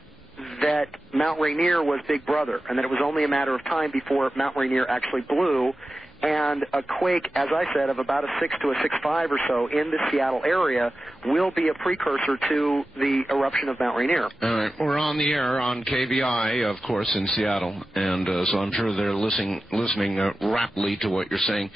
that Mount Rainier was big brother, and that it was only a matter of time before Mount Rainier actually blew, and a quake, as I said, of about a six to a six five or so in the Seattle area will be a precursor to the eruption of Mount Rainier. All right, we're on the air on KVI, of course, in Seattle, and uh, so I'm sure they're listening listening uh, rapidly to what you're saying.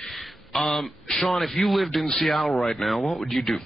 Um, Sean, if you lived in Seattle right now, what would you do?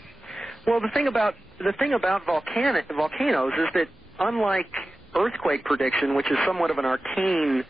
Well, the thing about the thing about volcanic, volcanoes is that unlike earthquake prediction, which is somewhat of an arcane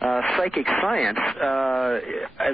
uh, psychic science, uh,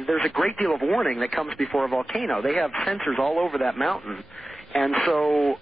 there's a great deal of warning that comes before a volcano. They have sensors all over that mountain, and so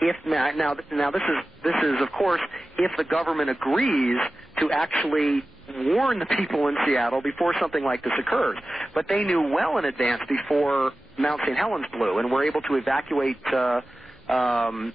if now now now this is this is of course if the government agrees to actually warn the people in Seattle before something like this occurs. But they knew well in advance before Mount St. Helens blew, and were able to evacuate. Uh, um,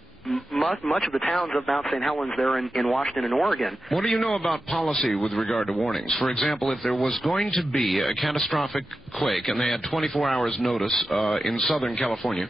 much, much of the towns of Mount St. Helens there in, in Washington and Oregon. What do you know about policy with regard to warnings? For example, if there was going to be a catastrophic quake and they had 24 hours notice uh, in Southern California,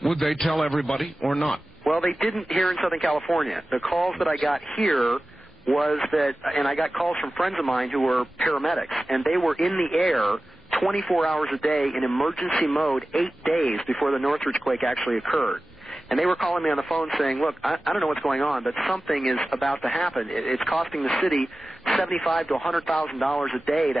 would they tell everybody or not? Well, they didn't here in Southern California. The calls that I got here was that, and I got calls from friends of mine who were paramedics, and they were in the air 24 hours a day in emergency mode eight days before the Northridge quake actually occurred. And they were calling me on the phone saying, "Look, I, I don't know what's going on, but something is about to happen. It, it's costing the city seventy-five to a hundred thousand dollars a day to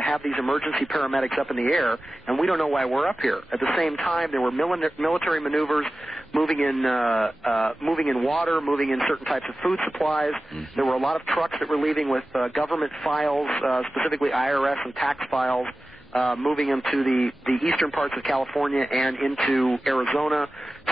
have these emergency paramedics up in the air, and we don't know why we're up here." At the same time, there were mili- military maneuvers, moving in uh, uh, moving in water, moving in certain types of food supplies. Mm-hmm. There were a lot of trucks that were leaving with uh, government files, uh, specifically IRS and tax files uh, moving them to the, the eastern parts of California and into Arizona.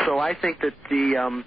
So I think that the um,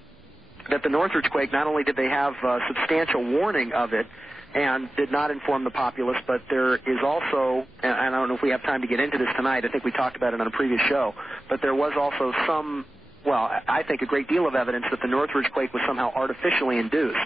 that the Northridge quake not only did they have uh, substantial warning of it and did not inform the populace, but there is also, and I don't know if we have time to get into this tonight. I think we talked about it on a previous show, but there was also some, well, I think a great deal of evidence that the Northridge quake was somehow artificially induced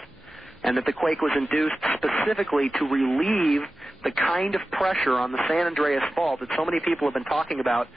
and that the quake was induced specifically to relieve the kind of pressure on the San Andreas Fault that so many people have been talking about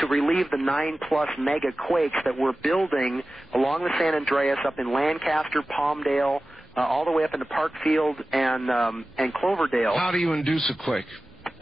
to relieve the nine plus mega quakes that we're building along the San Andreas up in Lancaster, Palmdale, uh, all the way up into Parkfield and um, and Cloverdale. How do you induce a quake?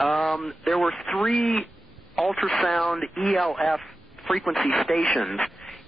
Um, there were three ultrasound ELF frequency stations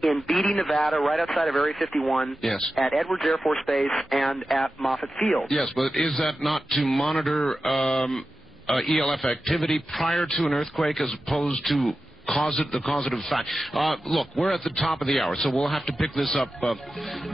in Beatty, Nevada, right outside of Area 51. Yes. At Edwards Air Force Base and at Moffett Field. Yes, but is that not to monitor um, uh, ELF activity prior to an earthquake as opposed to cause it the causative fact. Uh, look, we're at the top of the hour, so we'll have to pick this up uh,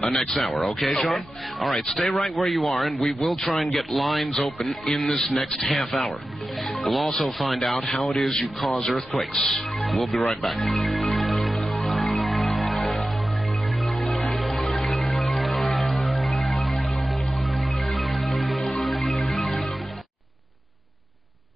uh, next hour. Okay, Sean? Okay. All right, stay right where you are, and we will try and get lines open in this next half hour. We'll also find out how it is you cause earthquakes. We'll be right back.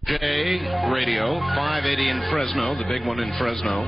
Radio, 580 in Fresno, the big one in Fresno,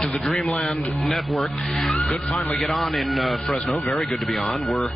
to the Dreamland Network. Good finally get on in uh, Fresno. Very good to be on. We're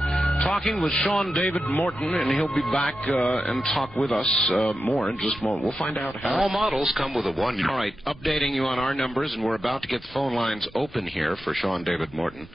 talking with Sean David Morton, and he'll be back uh, and talk with us uh, more in just a moment. We'll find out how. All models come with a one. All right, updating you on our numbers, and we're about to get the phone lines open here for Sean David Morton.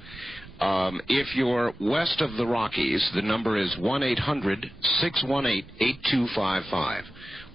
Um, if you're west of the Rockies, the number is 1 800 618 8255.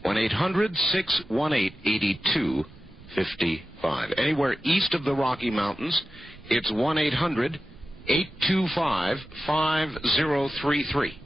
1 800 618 8255. Anywhere east of the Rocky Mountains, it's 1 800 825 5033.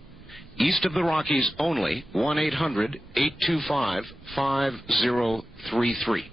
East of the Rockies only, 1 800 825 5033.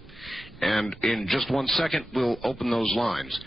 And in just one second, we'll open those lines.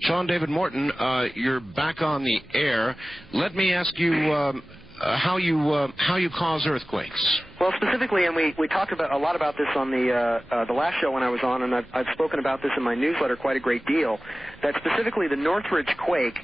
Sean David Morton, uh, you're back on the air. Let me ask you um, uh, how you uh, how you cause earthquakes. Well, specifically, and we, we talked about a lot about this on the uh, uh, the last show when I was on, and I've, I've spoken about this in my newsletter quite a great deal. That specifically the Northridge quake,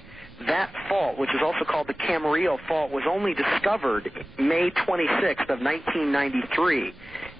that fault, which is also called the Camarillo fault, was only discovered May 26th of 1993,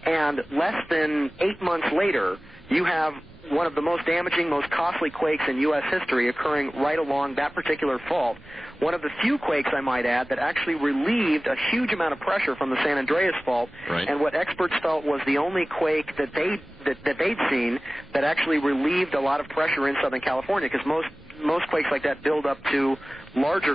and less than eight months later, you have one of the most damaging, most costly quakes in U.S. history occurring right along that particular fault. One of the few quakes, I might add, that actually relieved a huge amount of pressure from the San Andreas fault, Right. and what experts felt was the only quake that they that, that they'd seen that actually relieved a lot of pressure in Southern California, because most most quakes like that build up to larger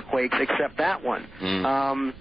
quakes, except that one. Mm. Um,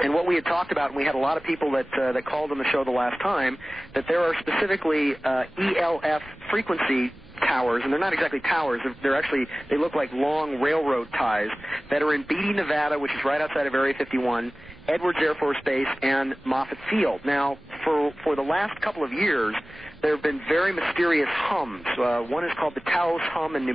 and what we had talked about, and we had a lot of people that uh, that called on the show the last time, that there are specifically uh, ELF frequency towers, and they're not exactly towers. They're, actually they look like long railroad ties that are in Beatty, Nevada, which is right outside of Area 51, Edwards Air Force Base, and Moffett Field. Now, for for the last couple of years, there have been very mysterious hums. Uh, one is called the Taos hum in New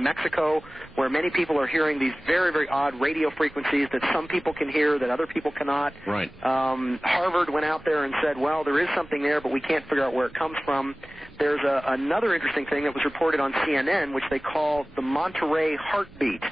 Mexico, where many people are hearing these very, very odd radio frequencies that some people can hear that other people cannot. Right. Um, Harvard went out there and said, well, there is something there, but we can't figure out where it comes from. There's a, another interesting thing that was reported on CNN, which they call the Monterey heartbeat,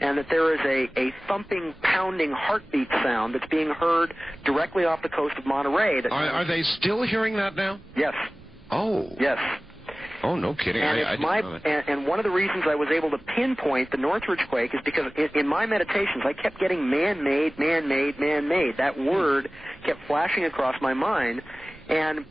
and that there is a, a thumping, pounding heartbeat sound that's being heard directly off the coast of Monterey. That Are, are they still hearing that now? yes, Oh. yes. Oh, no kidding. And, I, I my, and, and one of the reasons I was able to pinpoint the Northridge quake is because in, in my meditations I kept getting man-made, man-made, man-made. That word kept flashing across my mind, and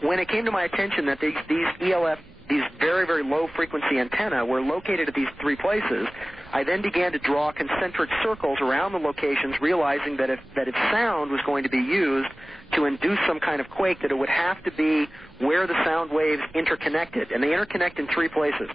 when it came to my attention that these these ELF these very very low frequency antenna were located at these three places, I then began to draw concentric circles around the locations, realizing that if that if sound was going to be used to induce some kind of quake, that it would have to be where the sound waves interconnected, and they interconnect in three places.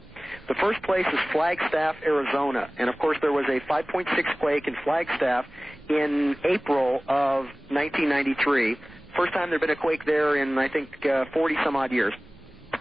The first place is Flagstaff, Arizona, and of course there was a 5.6 quake in Flagstaff in April of 1993. First time there'd been a quake there in I think uh, 40 some odd years.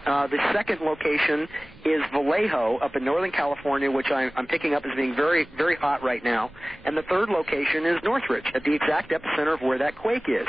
Uh, the second location is Vallejo up in Northern California, which I, I'm picking up as being very, very hot right now. And the third location is Northridge, at the exact epicenter of where that quake is.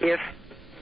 If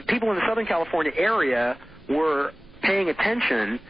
people in the Southern California area were paying attention,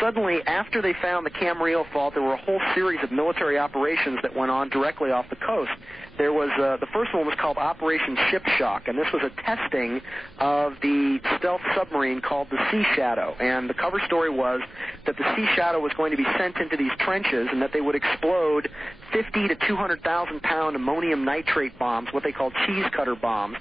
suddenly after they found the Camarillo fault, there were a whole series of military operations that went on directly off the coast. There was uh, the first one was called Operation Ship Shock, and this was a testing of the stealth submarine called the Sea Shadow. And the cover story was that the Sea Shadow was going to be sent into these trenches, and that they would explode 50 to 200,000 pound ammonium nitrate bombs, what they call cheese cutter bombs.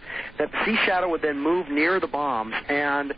That the Sea Shadow would then move near the bombs, and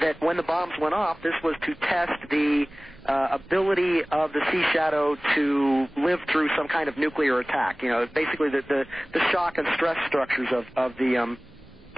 that when the bombs went off, this was to test the uh, ability of the Sea Shadow to live through some kind of nuclear attack. You know, basically the the, the shock and stress structures of of the um,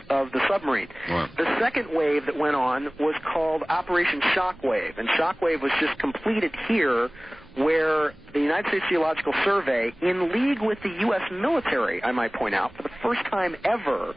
of the submarine. Wow. The second wave that went on was called Operation Shockwave, and Shockwave was just completed here where the United States Geological Survey, in league with the U.S. military, I might point out, for the first time ever,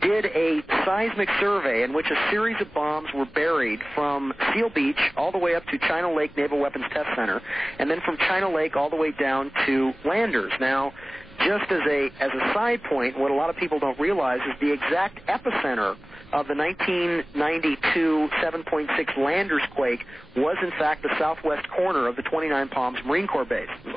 did a seismic survey in which a series of bombs were buried from Seal Beach all the way up to China Lake Naval Weapons Test Center, and then from China Lake all the way down to Landers. Now, just as a as a side point, what a lot of people don't realize is the exact epicenter of the 1992 7.6 Landers quake was in fact the southwest corner of the 29 Palms Marine Corps base. It was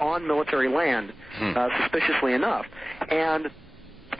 on military land, uh, suspiciously enough, and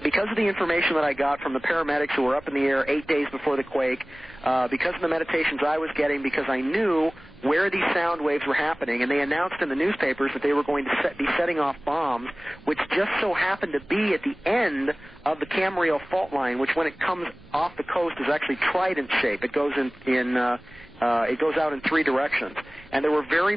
because of the information that I got from the paramedics who were up in the air eight days before the quake, uh, because of the meditations I was getting, because I knew where these sound waves were happening, and they announced in the newspapers that they were going to set, be setting off bombs, which just so happened to be at the end of the Camarillo fault line, which when it comes off the coast is actually trident shape. It goes in in uh, uh, it goes out in three directions. And there were very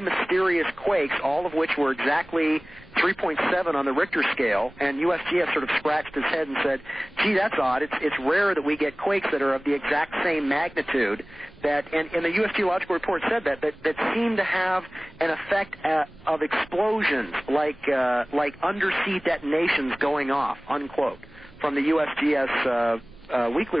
mysterious quakes, all of which were exactly 3.7 on the Richter scale. And USGS sort of scratched his head and said, gee, that's odd. It's, it's rare that we get quakes that are of the exact same magnitude that, and, and the U.S. Geological Report said that, that, that seem to have an effect uh, of explosions, like, uh, like undersea detonations going off, unquote, from the USGS uh, weekly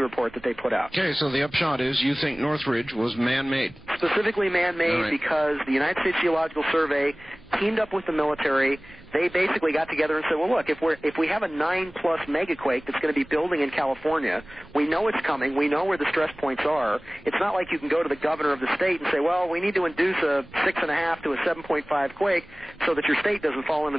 report that they put out. Okay, so the upshot is you think Northridge was man-made. Specifically man-made right. because the United States Geological Survey teamed up with the military. They basically got together and said, "Well, look, if we're if we have a nine-plus megaquake that's going to be building in California, we know it's coming. We know where the stress points are. It's not like you can go to the governor of the state and say, "Well, we need to induce a six and a half to a 7.5 quake so that your state doesn't fall into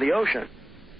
the ocean."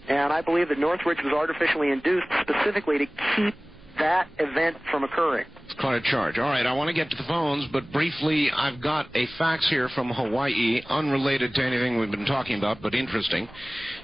And I believe that Northridge was artificially induced specifically to keep that event from occurring. It's quite a charge. All right, I want to get to the phones, but briefly, I've got a fax here from Hawaii, unrelated to anything we've been talking about, but interesting.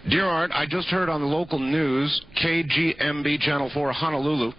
Dear Art, I just heard on the local news, KGMB Channel 4 Honolulu,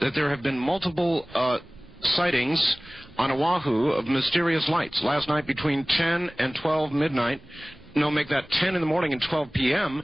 that there have been multiple uh, sightings on Oahu of mysterious lights. Last night between 10 and 12 midnight, no, make that 10 in the morning and 12 p.m.,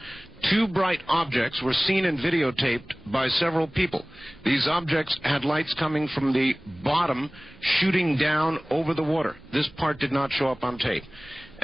Two bright objects were seen and videotaped by several people. These objects had lights coming from the bottom, shooting down over the water. This part did not show up on tape.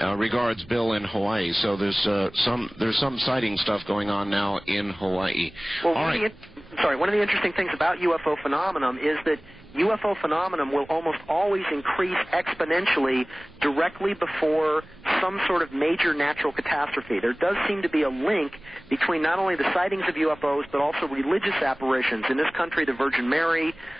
Uh, regards, Bill in Hawaii. So there's uh, some there's some sighting stuff going on now in Hawaii. Well, All right. sorry. One of the interesting things about UFO phenomenon is that UFO phenomenon will almost always increase exponentially directly before some sort of major natural catastrophe. There does seem to be a link between not only the sightings of UFOs but also religious apparitions. In this country, the Virgin Mary.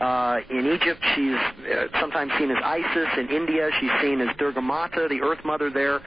Uh, in Egypt, she's uh, sometimes seen as Isis. In India, she's seen as Durga Mata, the Earth Mother there.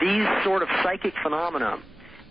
These sort of psychic phenomena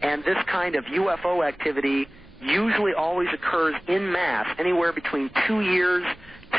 and this kind of UFO activity usually always occurs in mass, anywhere between two years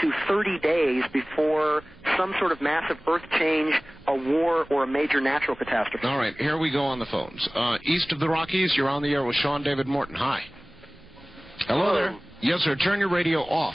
to 30 days before some sort of massive earth change, a war, or a major natural catastrophe. All right, here we go on the phones. Uh, east of the Rockies, you're on the air with Sean David Morton. Hi. Hello, Hello. there. Yes, sir. Turn your radio off.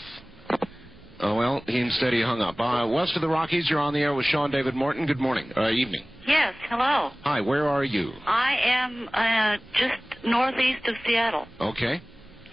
Oh, well, he instead he hung up. Uh, west of the Rockies, you're on the air with Sean David Morton. Good morning. Uh, evening. Yes, hello. Hi, where are you? I am uh, just northeast of Seattle. Okay.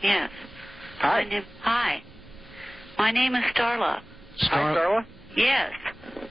Yes. Hi. Hi. My name is Starla. Star- Hi, Starla. Yes.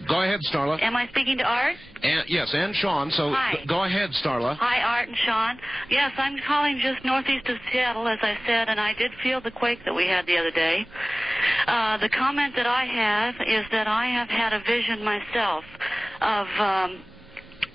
Go ahead, Starla. Am I speaking to Art? And, yes, and Sean. So Hi. g- go ahead, Starla. Hi, Art and Sean. Yes, I'm calling just northeast of Seattle, as I said, and I did feel the quake that we had the other day. Uh, the comment that I have is that I have had a vision myself of. Um,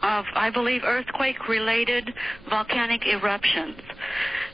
of, I believe, earthquake-related volcanic eruptions.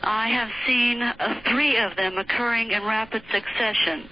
I have seen uh, three of them occurring in rapid succession.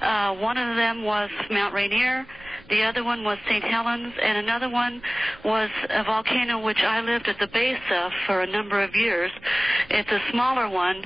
Uh, one of them was Mount Rainier. The other one was St. Helens, and another one was a volcano which I lived at the base of for a number of years. It's a smaller one,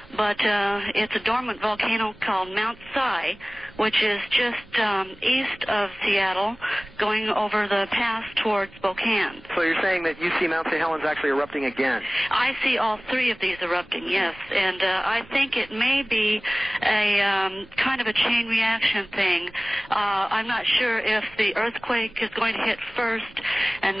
but uh, it's a dormant volcano called Mount Si, which is just um, east of Seattle, going over the pass towards Spokane. So you're saying that you see Mount St. Helens actually erupting again? I see all three of these erupting, yes, and uh, I think it may be a um, kind of a chain reaction thing. Uh, I'm not sure if the earthquake is going to hit first and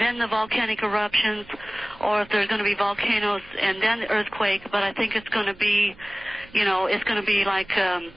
then the volcanic eruptions, or if there's going to be volcanoes and then the earthquake. But I think it's going to be, you know, it's going to be like. Um,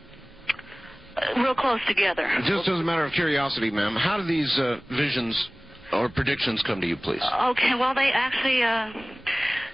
real close together. Just as a matter of curiosity, ma'am, how do these uh, visions or predictions come to you, please? Okay, well, they actually uh,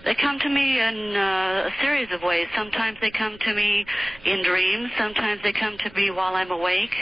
they come to me in uh, a series of ways. Sometimes they come to me in dreams. Sometimes they come to me while I'm awake.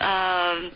Um,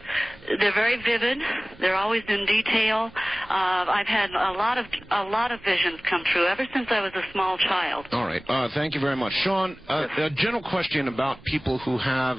they're very vivid. They're always in detail. Uh, I've had a lot of a lot of visions come true ever since I was a small child. All right. Uh, thank you very much. Sean, uh, a general question about people who have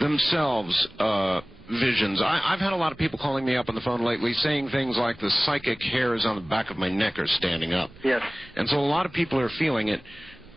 themselves uh, visions. I, I've had a lot of people calling me up on the phone lately saying things like the psychic hairs on the back of my neck are standing up. Yes. And so a lot of people are feeling it.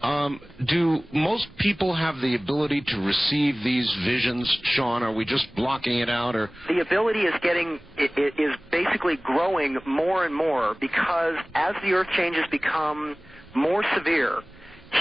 Um, do most people have the ability to receive these visions, Sean? Are we just blocking it out, or the ability is getting i- i- is basically growing more and more because as the earth changes become more severe,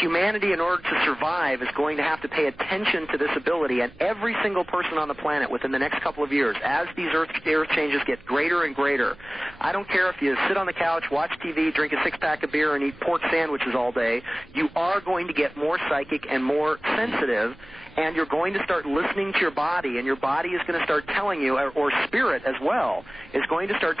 humanity, in order to survive, is going to have to pay attention to this ability. And every single person on the planet within the next couple of years, as these earth, earth changes get greater and greater, I don't care if you sit on the couch, watch TV, drink a six pack of beer, and eat pork sandwiches all day, you are going to get more psychic and more sensitive. And you're going to start listening to your body, and your body is going to start telling you, or, or spirit as well, is going to start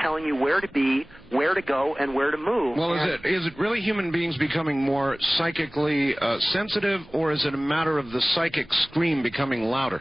telling you where to be, where to go, and where to move. well, is it is it really human beings becoming more psychically uh, sensitive, or is it a matter of the psychic scream becoming louder?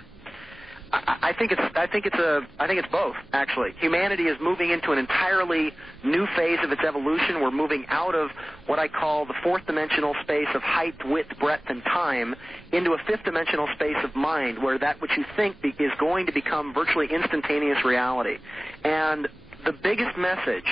I I think it's I think it's a I think it's both actually. Humanity is moving into an entirely new phase of its evolution. We're moving out of what I call the fourth dimensional space of height, width, breadth, and time into a fifth dimensional space of mind, where that which you think be, is going to become virtually instantaneous reality. And the biggest message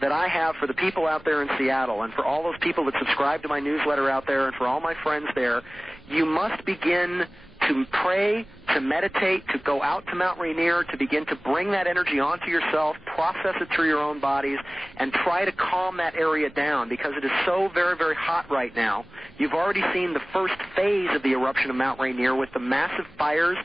that I have for the people out there in Seattle and for all those people that subscribe to my newsletter out there and for all my friends there, you must begin to pray, to meditate, to go out to Mount Rainier, to begin to bring that energy onto yourself, process it through your own bodies, and try to calm that area down because it is so very, very hot right now. You've already seen the first phase of the eruption of Mount Rainier with the massive fires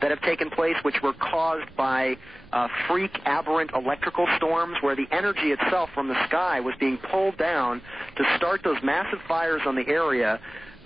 that have taken place, which were caused by uh, freak, aberrant electrical storms where the energy itself from the sky was being pulled down to start those massive fires on the area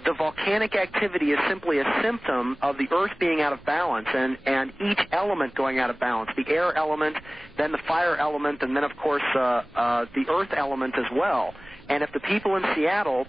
the volcanic activity is simply a symptom of the earth being out of balance and, and each element going out of balance the air element, then the fire element, and then, of course, uh, uh, the earth element as well. And if the people in Seattle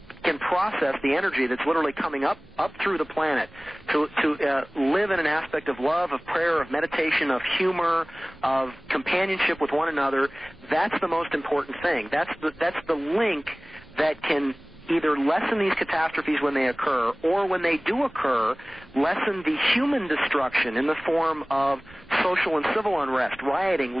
can process the energy that's literally coming up up through the planet to to uh, live in an aspect of love, of prayer, of meditation, of humor, of companionship with one another. That's the most important thing. That's the that's the link that can either lessen these catastrophes when they occur or when they do occur, lessen the human destruction in the form of social and civil unrest, rioting,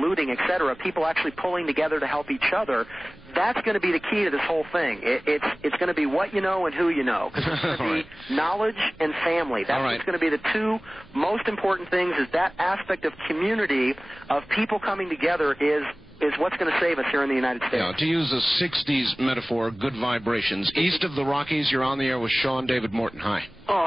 looting, etc., people actually pulling together to help each other. That's going to be the key to this whole thing. It, it's it's going to be what you know and who you know, because it's going to be right. knowledge and family. That's right. what's going to be the two most important things. Is that aspect of community of people coming together is is what's going to save us here in the United States. Yeah, to use a 60s metaphor, good vibrations. East of the Rockies, you're on the air with Sean David Morton. Hi. Oh,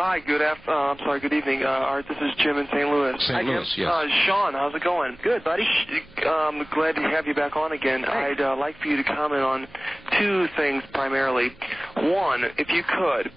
hi. Good af- uh, I'm sorry. Good evening, uh, Art. This is Jim in St. Louis. St. Louis, yes. Uh, Sean, how's it going? Good, buddy. Um, glad to have you back on again. Thanks. I'd uh, like for you to comment on two things primarily. One, if you could,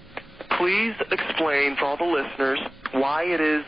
please explain for all the listeners why it is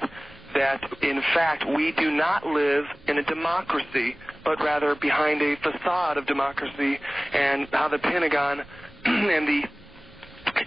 that, in fact, we do not live in a democracy, but rather behind a facade of democracy, and how the Pentagon and the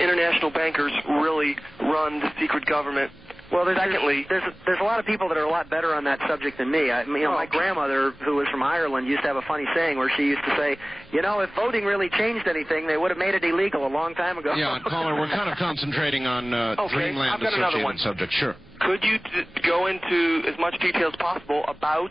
international bankers really run the secret government. Well, there's, Secondly- there's there's a lot of people that are a lot better on that subject than me. I, you know, Oh, my okay. grandmother, who was from Ireland, used to have a funny saying where she used to say, "You know, if voting really changed anything, they would have made it illegal a long time ago." Yeah, caller, we're kind of concentrating on uh, Okay, Dreamland I've got associated one. subject. Sure. Could you t- go into as much detail as possible about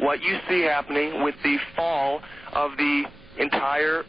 what you see happening with the fall of the entire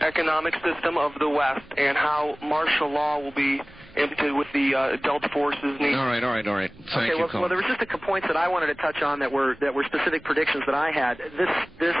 economic system of the West and how martial law will be implemented with the uh, adult forces? All right, all right, all right. Thank okay, you, well, well, there was just a couple points that I wanted to touch on that were that were specific predictions that I had. This this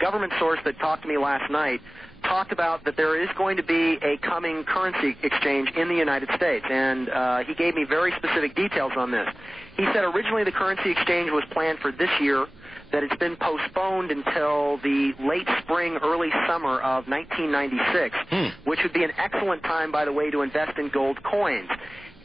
government source that talked to me last night talked about that there is going to be a coming currency exchange in the United States, and uh, he gave me very specific details on this. He said originally the currency exchange was planned for this year, that it's been postponed until the late spring, early summer of 1996, Hmm. which would be an excellent time, by the way, to invest in gold coins.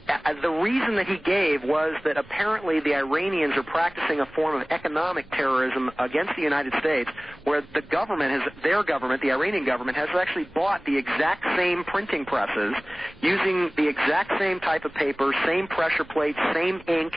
Uh, the reason that he gave was that apparently the Iranians are practicing a form of economic terrorism against the United States, where the government has, their government, the Iranian government, has actually bought the exact same printing presses using the exact same type of paper, same pressure plates, same ink,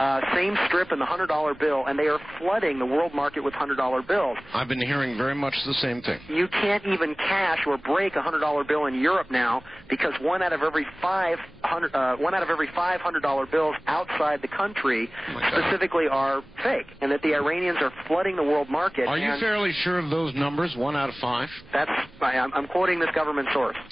uh, same strip in the hundred dollar bill, and they are flooding the world market with hundred dollar bills. I've been hearing very much the same thing. You can't even cash or break a hundred dollar bill in Europe now because one out of every five hundred, uh, one out of every five hundred dollar bills outside the country Oh specifically are fake, and that the Iranians are flooding the world market. Are you fairly sure of those numbers? One out of five? That's I- I'm, I'm quoting this government source,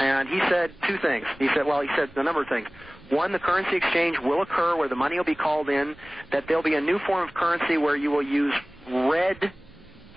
and he said two things. He said, well, he said a number of things. One, the currency exchange will occur where the money will be called in. That there'll be a new form of currency where you will use red.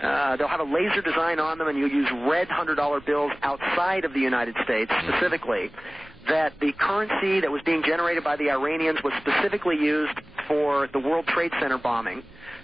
Uh, they'll have a laser design on them, and you'll use red hundred dollar bills outside of the United States specifically. That the currency that was being generated by the Iranians was specifically used for the World Trade Center bombing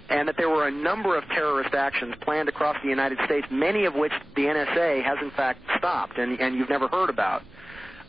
and that there were a number of terrorist actions planned across the United States, many of which the NSA has in fact stopped and, and you've never heard about.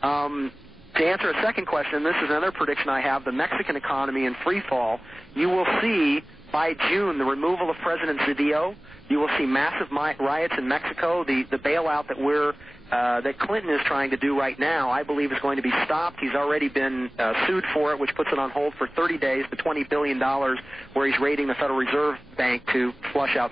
Um, to answer a second question, this is another prediction I have, the Mexican economy in free fall. You will see by June the removal of President Zedillo. You will see massive riots in Mexico. The, the bailout that we're uh, that Clinton is trying to do right now, I believe, is going to be stopped. He's already been uh, sued for it, which puts it on hold for 30 days. The 20 billion dollars where he's raiding the Federal Reserve Bank to flush out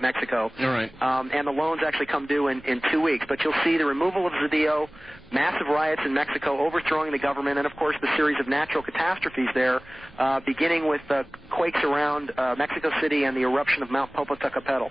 Mexico. All right. Um, and the loans actually come due in, in two weeks. But you'll see the removal of Zedillo, massive riots in Mexico, overthrowing the government, and of course the series of natural catastrophes there, uh, beginning with uh, quakes around uh, Mexico City and the eruption of Mount Popocatépetl.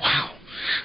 Wow.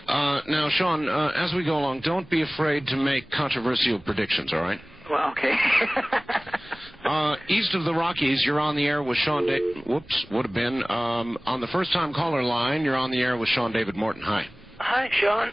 Uh, now, Sean, uh, as we go along, don't be afraid to make controversial predictions, all right? Well, okay. Uh, east of the Rockies, you're on the air with Sean. Da- Whoops, would have been um, on the first-time caller line. You're on the air with Sean David Morton. Hi. Hi, Sean.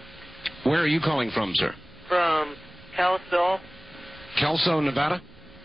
Where are you calling from, sir? From Kelso. Kelso, Nevada,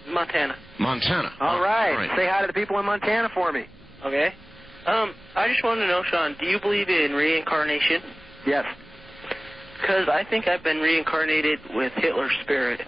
Montana. Montana. All right. All right. Say hi to the people in Montana for me. Okay. Um, I just wanted to know, Sean, do you believe in reincarnation? Yes. Because I think I've been reincarnated with Hitler's spirit.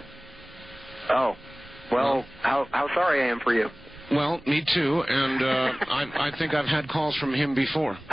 Oh. Well, how how sorry I am for you. Well, me too, and uh, I, I think I've had calls from him before.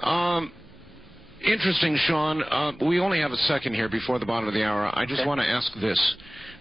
Um, interesting, Sean. Uh, we only have a second here before the bottom of the hour. I just Okay. want to ask this.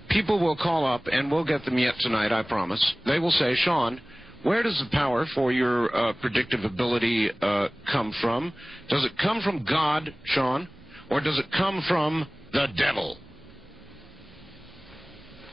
People will call up, and we'll get them yet tonight, I promise. They will say, Sean, where does the power for your uh, predictive ability uh, come from? Does it come from God, Sean, or does it come from the devil?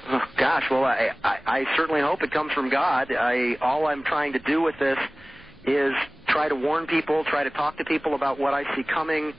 Oh, gosh, well, I, I I certainly hope it comes from God. I all I'm trying to do with this is try to warn people, try to talk to people about what I see coming.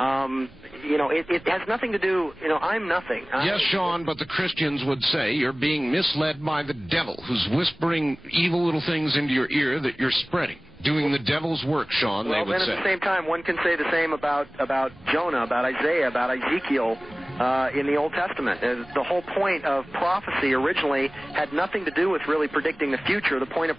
Um, you know, it, it has nothing to do. You know, I'm nothing. I- Yes, Sean, but the Christians would say you're being misled by the devil who's whispering evil little things into your ear that you're spreading. Doing the devil's work, Sean, Well, they would then say. at the same time, one can say the same about about Jonah, about Isaiah, about Ezekiel uh, in the Old Testament. Uh, the whole point of prophecy originally had nothing to do with really predicting the future. The point of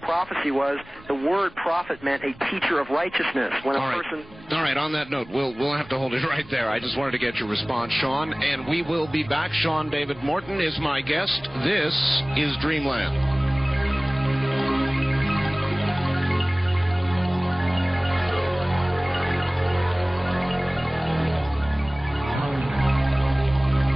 prophecy was the word prophet meant a teacher of righteousness. When a All right. person All right, on that note, we'll we'll have to hold it right there. I just wanted to get your response, Sean, and we will be back. Sean David Morton is my guest. This is Dreamland.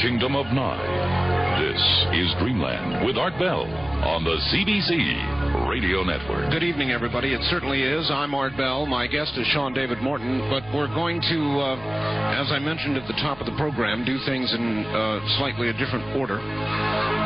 Kingdom of Nine. this is Dreamland with Art Bell on the CBC Radio Network. Good evening, everybody. It certainly is. I'm Art Bell. My guest is Sean David Morton, but we're going to, uh, as I mentioned at the top of the program, do things in uh, slightly a different order.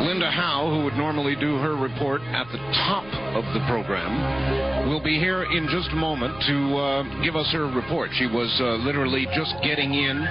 Linda Howe, who would normally do her report at the top of the program, will be here in just a moment to uh, give us her report. She was uh, literally just getting in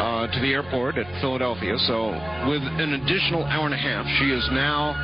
uh, to the airport at Philadelphia. So, with an additional hour and a half, she is now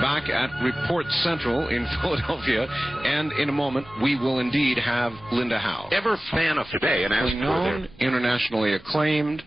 back at Report Central in Philadelphia. And in a moment, we will indeed have Linda Howe. Ever fan of today and for known, internationally acclaimed,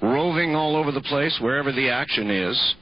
roving all over the place wherever the action is.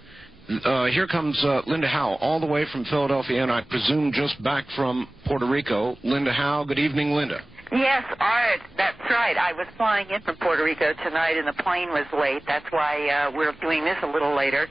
Uh, here comes uh, Linda Howe, all the way from Philadelphia, and I presume just back from Puerto Rico. Linda Howe, good evening, Linda. Yes, Art, that's right. I was flying in from Puerto Rico tonight and the plane was late. That's why uh, we're doing this a little later.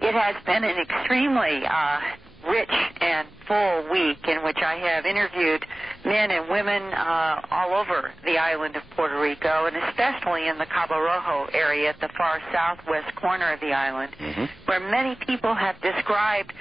It has been an extremely uh, rich and full week in which I have interviewed men and women uh, all over the island of Puerto Rico, and especially in the Cabo Rojo area at the far southwest corner of the island, Mm-hmm. where many people have described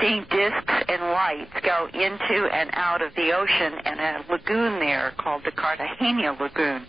seeing discs and lights go into and out of the ocean and a lagoon there called the Cartagena Lagoon.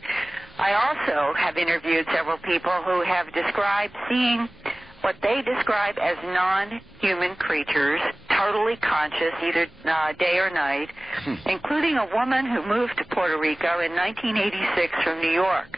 I also have interviewed several people who have described seeing what they describe as non-human creatures, totally conscious, either uh, day or night, including a woman who moved to Puerto Rico in 1986 from New York.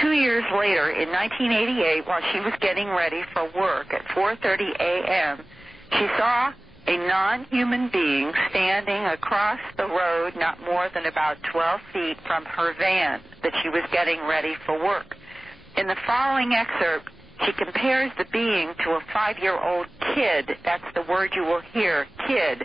Two years later, in 1988, while she was getting ready for work at 4:30 a.m., she saw a non-human being standing across the road, not more than about 12 feet from her van that she was getting ready for work. In the following excerpt, she compares the being to a five-year-old kid. That's the word you will hear, kid,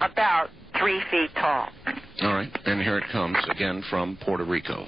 about three feet tall. All right, and here it comes again from Puerto Rico.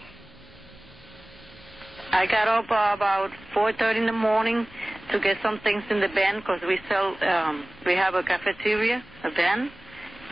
I got up uh, about 4:30 in the morning to get some things in the van because we sell. Um, we have a cafeteria, a van,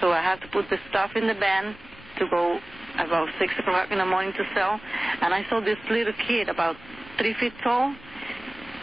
so I have to put the stuff in the van to go about six o'clock in the morning to sell. And I saw this little kid about three feet tall,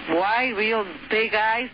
white, real big eyes,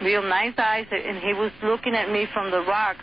real nice eyes, and he was looking at me from the rock.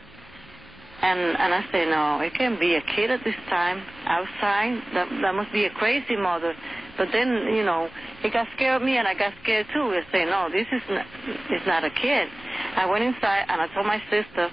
And and I said, no, it can't be a kid at this time outside. That that must be a crazy mother. But then, you know, he got scared of me, and I got scared too. I said, no, this is not, it's not a kid. I went inside, and I told my sister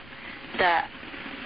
that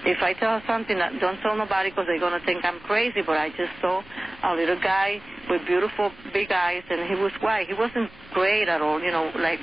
if I tell her something, don't tell nobody because they're going to think I'm crazy. But I just saw a little guy with beautiful big eyes, and he was white. He wasn't great at all, you know, like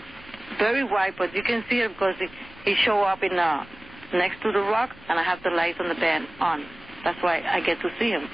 very white, but you can see it because he, he showed up in uh, next to the rock, and I have the lights on the bed on. That's why I get to see him.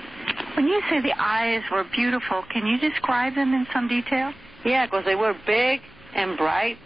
When you say the eyes were beautiful, can you describe them in some detail? Yeah, because they were big and bright,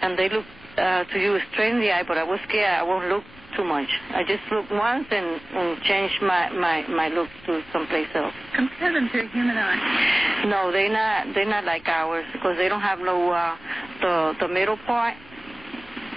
and they looked uh, to you straight in the eye. But I was scared. I won't look too much. I just looked once and, and changed my, my, my look to someplace else. Compare them to a human eye. No, they're not. They're not like ours because they don't have no uh, the the middle part.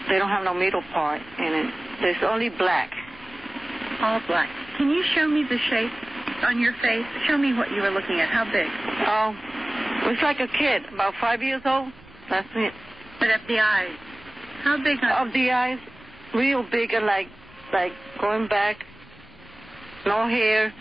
They don't have no middle part in it. There's only black. All black. Can you show me the shape on your face? Show me what you were looking at. How big? Oh, it's like a kid, about five years old. That's it. But of the eyes. How big are Of the eyes, real big and like like going back, no hair,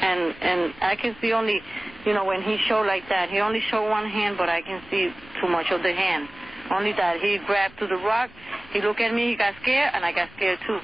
and and I can see only, you know, when he showed like that, he only showed one hand, but I can see too much of the hand. Only that he grabbed to the rock, he looked at me, he got scared, and I got scared too.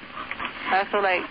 That's so like,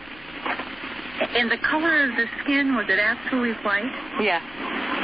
And the color of the skin, was it absolutely white? yeah,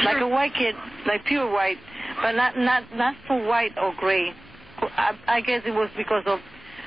like a white kid, like pure white, but not not not so white or gray. I, I guess it was because of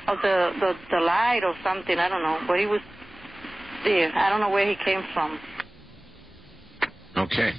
of the, the the light or something. I don't know, but he was there. I don't know where he came from. Okay.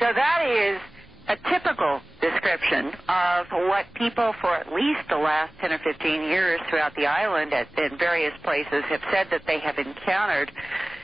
So that is a typical description of what people for at least the last 10 or 15 years throughout the island at, in various places have said that they have encountered.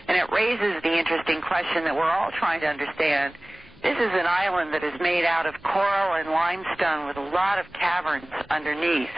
And it raises the interesting question that we're all trying to understand. This is an island that is made out of coral and limestone with a lot of caverns underneath.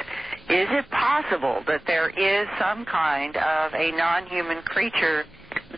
Is it possible that there is some kind of a non-human creature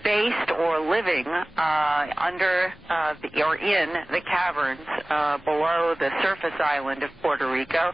based or living uh, under uh, the, or in the caverns uh, below the surface island of Puerto Rico?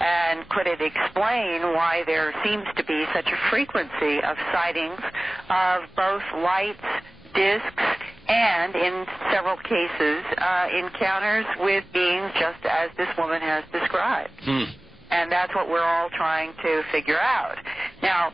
And could it explain why there seems to be such a frequency of sightings of both lights, discs, and in several cases, uh, encounters with beings just as this woman has described? Hmm. And that's what we're all trying to figure out. Now,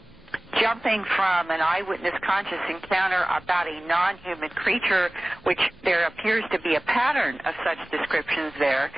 jumping from an eyewitness conscious encounter about a non-human creature, which there appears to be a pattern of such descriptions there,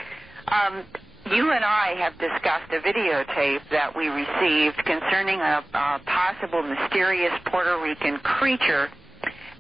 um, you and I have discussed a videotape that we received concerning a, a possible mysterious Puerto Rican creature.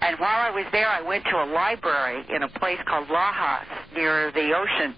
And while I was there, I went to a library in a place called Lajas near the ocean.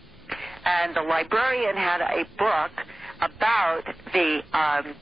And the librarian had a book about the um,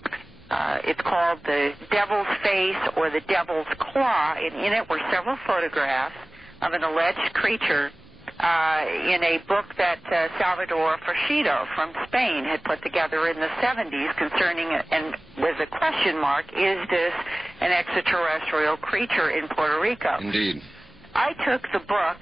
uh, it's called the Devil's Face or the Devil's Claw, and in it were several photographs of an alleged creature uh, in a book that uh, Salvador Freixedo from Spain had put together in the 70s concerning, and with a question mark, is this an extraterrestrial creature in Puerto Rico? Indeed. I took the book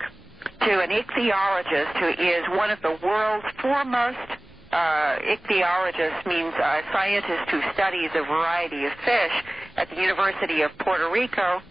to an ichthyologist who is one of the world's foremost uh, ichthyologist means a scientist who studies a variety of fish at the University of Puerto Rico.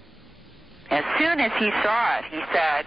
As soon as he saw it, he said,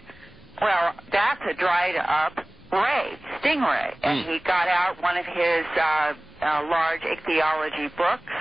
well, that's a dried up ray, stingray. And he got out one of his uh, uh, large ichthyology books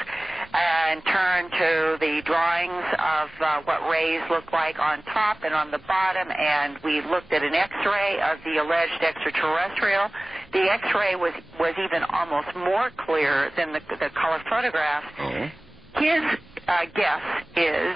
and turned to the drawings of uh, what rays look like on top and on the bottom, and we looked at an X-ray of the alleged extraterrestrial. The X-ray was was even almost more clear than the, the color photographs. Oh. His uh, guess is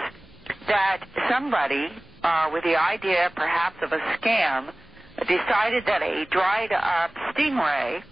that somebody uh, with the idea perhaps of a scam decided that a dried up stingray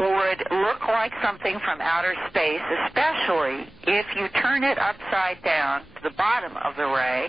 would look like something from outer space, especially if you turn it upside down to the bottom of the ray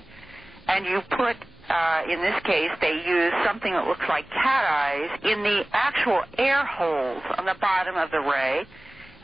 and you put, uh, in this case, they use something that looks like cat eyes in the actual air holes on the bottom of the ray.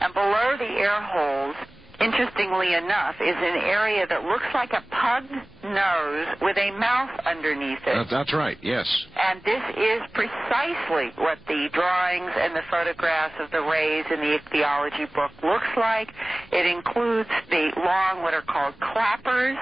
And below the air holes, interestingly enough, is an area that looks like a pug nose with a mouth underneath it. That, that's right, yes. And this is precisely what the drawings and the photographs of the rays in the ichthyology book looks like. It includes the long, what are called clappers,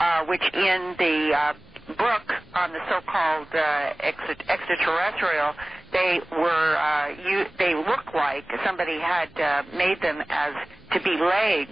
uh, which in the uh, book on the so-called uh, extra- extraterrestrial, they were uh, you, they look like somebody had uh, made them as to be legs.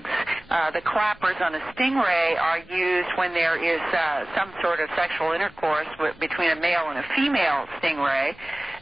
Uh, the clappers on a stingray are used when there is uh, some sort of sexual intercourse with, between a male and a female stingray.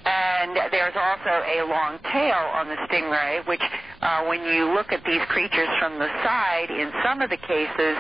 And there's also a long tail on the stingray, which, uh, when you look at these creatures from the side, in some of the cases,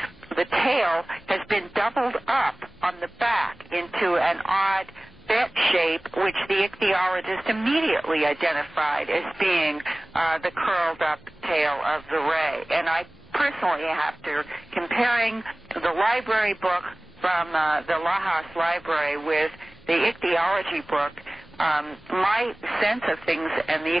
the tail has been doubled up on the back into an odd bet shape, which the ichthyologist immediately identified as being uh, the curled up tail of the ray. And I personally, after comparing the library book from uh, the Lajas Library with the ichthyology book, um, my sense of things and the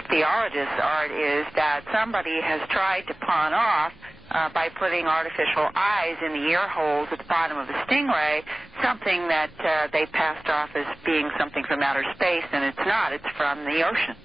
ichthyologist's art is that somebody has tried to pawn off uh, by putting artificial eyes in the ear holes at the bottom of the stingray, something that uh, they passed off as being something from outer space, and it's not. It's from the ocean.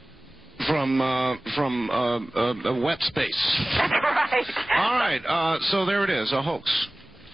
From uh, from uh, uh, wet space. That's right. All right, uh, so there it is, a hoax.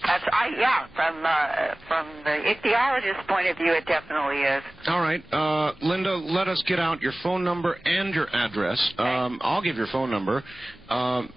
That's I yeah. From uh, from the ichthyologist's point of view, it definitely is. All right, uh, Linda, let us get out your phone number and your address. Um, I'll give your phone number. Um,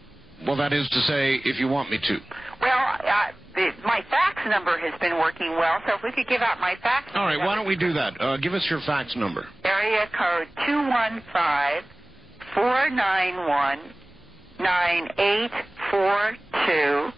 well, that is to say, if you want me to. Well, uh, the, my fax number has been working well, so if we could give out my fax. All right, why don't we do that? Uh, give us your fax number. Area code two one five four nine one nine eight four two.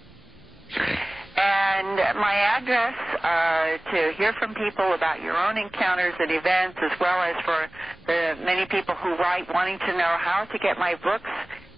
And my address uh, to hear from people about your own encounters and events, as well as for the many people who write wanting to know how to get my books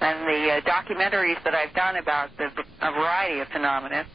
and the uh, documentaries that I've done about the, a variety of phenomena.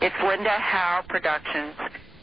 It's Linda Howe Productions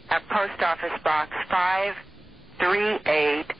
at Post Office Box 538,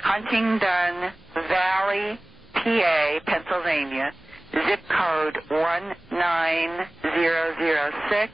Huntingdon Valley, PA, Pennsylvania, zip code 19006.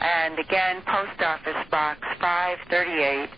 And again, Post Office Box 538,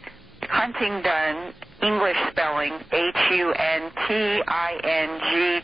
Huntingdon, English spelling H-U-N-T-I-N-G,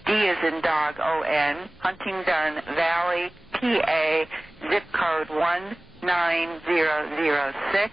D is in dog, O-N, Huntingdon Valley, PA, zip code 19006.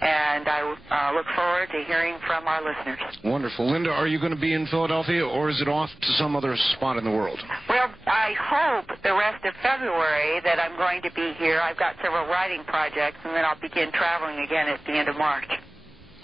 And I uh, look forward to hearing from our listeners. Wonderful. Linda, are you going to be in Philadelphia or is it off to some other spot in the world? Well, I hope the rest of February that I'm going to be here. I've got several writing projects, and then I'll begin traveling again at the end of March.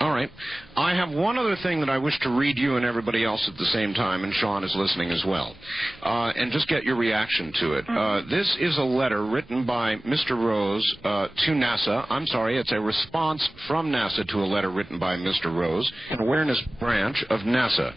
All right. I have one other thing that I wish to read you and everybody else at the same time, and Sean is listening as well, uh, and just get your reaction to it. Uh, this is a letter written by Mr. Rose uh, to NASA. I'm sorry, it's a response from NASA to a letter written by Mr. Rose, an awareness branch of NASA.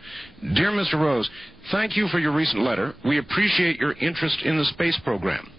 Dear Mr. Rose, thank you for your recent letter. We appreciate your interest in the space program.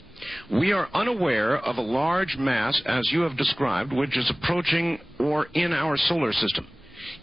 We are unaware of a large mass, as you have described, which is approaching or in our solar system.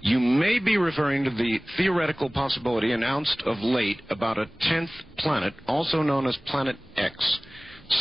You may be referring to the theoretical possibility announced of late about a 10th planet, also known as Planet X.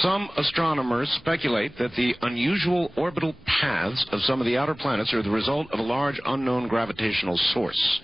Some astronomers speculate that the unusual orbital paths of some of the outer planets are the result of a large unknown gravitational source.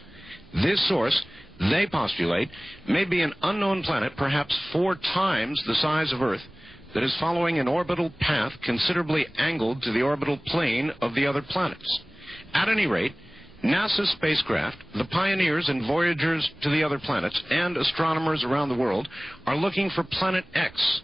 This source, they postulate, may be an unknown planet perhaps four times the size of Earth that is following an orbital path considerably angled to the orbital plane of the other planets. At any rate, NASA spacecraft, the pioneers and voyagers to the other planets, and astronomers around the world are looking for Planet X.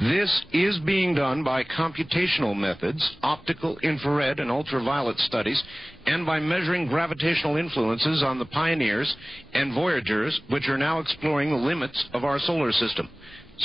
This is being done by computational methods, optical, infrared, and ultraviolet studies, and by measuring gravitational influences on the pioneers and voyagers, which are now exploring the limits of our solar system.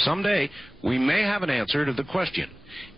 Someday, we may have an answer to the question.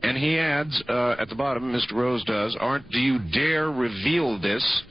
And he adds uh, at the bottom, Mr. Rose does, aren't do you dare reveal this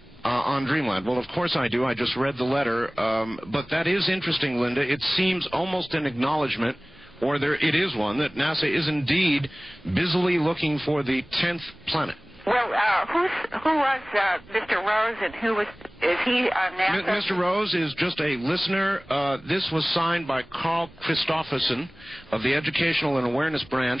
uh, on Dreamland? Well, of course I do. I just read the letter. Um, but that is interesting, Linda. It seems almost an acknowledgement, or there it is one, that NASA is indeed busily looking for the 10th planet. Well, uh, who's, who was uh, Mr. Rose and who was, is he M- NASA? Mr. Rose is just a listener. Uh, this was signed by Carl Christofferson of the Educational and Awareness Branch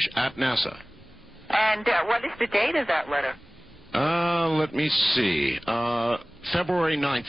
at NASA. And uh, what is the date of that letter? Uh, let me see. Uh, February 9th.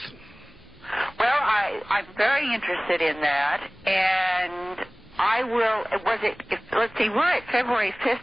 Well, I, I'm very interested in that, and I will. Was it? If, let's see. We're at February 5th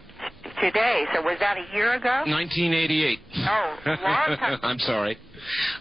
today, so was that a year ago? 1988. Oh, long time. I'm sorry.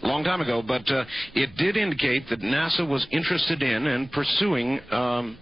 Long time ago, but uh, it did indicate that NASA was interested in and pursuing um,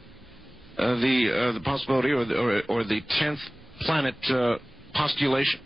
uh, the uh, the possibility or the, or, or the tenth planet uh, postulation.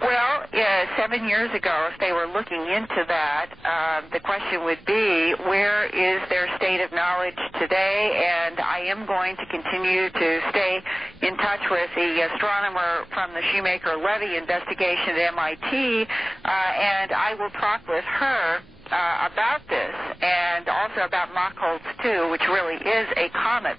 Well, uh, seven years ago, if they were looking into that, uh, the question would be, where is their state of knowledge today? And I am going to continue to stay in touch with the astronomer from the Shoemaker-Levy investigation at MIT, uh, and I will talk with her uh, about this and also about Machholz 2, which really is a comet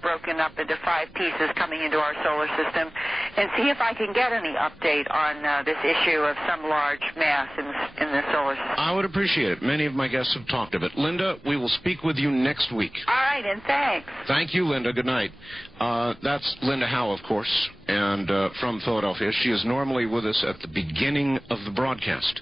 broken up into five pieces coming into our solar system, and see if I can get any update on uh, this issue of some large mass in the, in the solar system. I would appreciate it. Many of my guests have talked of it. Linda, we will speak with you next week. All right, and thanks. Thank you, Linda. Good night. Uh, that's Linda Howe, of course, and uh, from Philadelphia. She is normally with us at the beginning of the broadcast.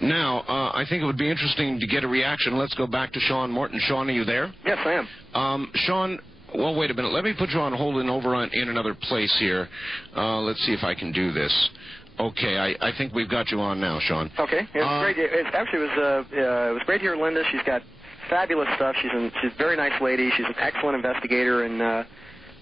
Now, uh, I think it would be interesting to get a reaction. Let's go back to Sean Morton. Sean, are you there? Yes, I am. Um, Sean, well, wait a minute. Let me put you on hold and over on, in another place here. Uh, let's see if I can do this. Okay, I, I think we've got you on now, Sean. Okay, it was Uh, great. It, actually, it was uh, uh, it was great to hear Linda. She's got fabulous stuff. She's an, she's a very nice lady. She's an excellent investigator, and uh,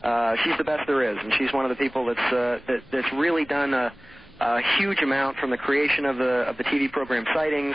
uh, she's the best there is. And she's one of the people that's uh, that, that's really done a, a huge amount from the creation of the of the TV program Sightings.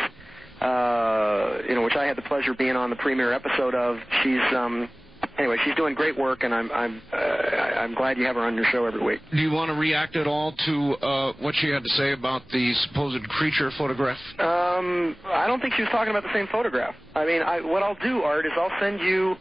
Uh, you know, which I had the pleasure of being on the premiere episode of. She's um, anyway, she's doing great work, and I'm I'm uh, I'm glad you have her on your show every week. Do you want to react at all to uh, what she had to say about the supposed creature photograph? Um, I don't think she was talking about the same photograph. I mean, I, what I'll do, Art, is I'll send you,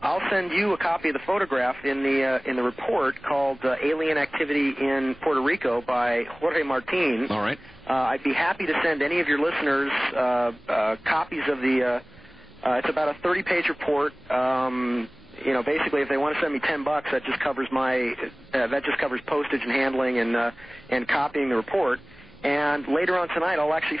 I'll send you a copy of the photograph in the uh, in the report called uh, "Alien Activity in Puerto Rico" by Jorge Martin. All right. Uh, I'd be happy to send any of your listeners uh, uh, copies of the. Uh, uh, it's about a 30-page report. Um, you know, basically, if they want to send me 10 bucks, that just covers my uh, that just covers postage and handling and uh, and copying the report. And later on tonight, I'll actually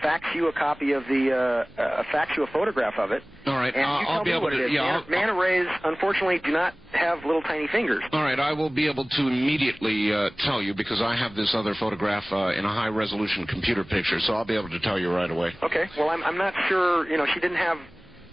fax you a copy of the uh, uh, fax you a photograph of it. All right. And uh, you tell I'll be me able what to. it is. Yeah. I'll- manta rays, unfortunately, do not have little tiny fingers. All right, I will be able to immediately uh, tell you because I have this other photograph uh, in a high resolution computer picture, so I'll be able to tell you right away. Okay. Well, I'm I'm not sure. You know, she didn't have.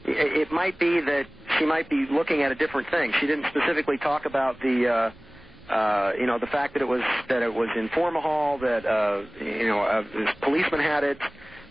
It it might be that she might be looking at a different thing. She didn't specifically talk about the. Uh, uh, you know the fact that it was that it was in Formahall, that uh, you know uh, this policeman had it.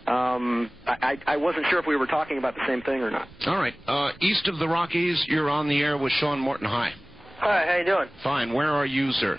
Um, I, I I wasn't sure if we were talking about the same thing or not. All right, uh, east of the Rockies, you're on the air with Sean Morton. Hi. Hi, how you doing? Fine. Where are you, sir?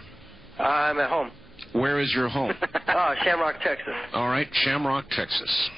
I'm at home. Where is your home? oh, Shamrock, Texas. All right, Shamrock, Texas.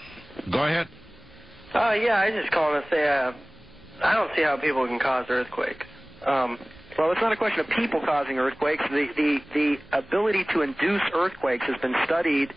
Go ahead. Oh, yeah, I just calling to say uh, I don't see how people can cause earthquakes. Um, Well, it's not a question of people causing earthquakes. The, the, the ability to induce earthquakes has been studied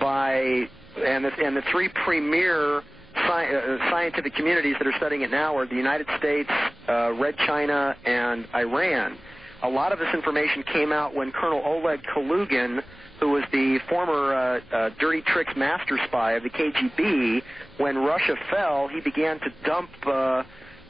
by, and the, and the three premier sci- uh, scientific communities that are studying it now are the United States, uh, Red China, and Iran. A lot of this information came out when Colonel Oleg Kalugin, who was the former uh, uh, dirty tricks master spy of the KGB, when Russia fell, he began to dump. Uh,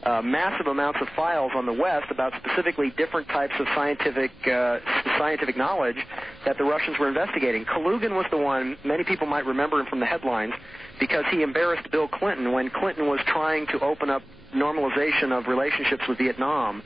uh, massive amounts of files on the West about specifically different types of scientific uh, scientific knowledge that the Russians were investigating. Kalugin was the one many people might remember him from the headlines because he embarrassed Bill Clinton when Clinton was trying to open up normalization of relationships with Vietnam.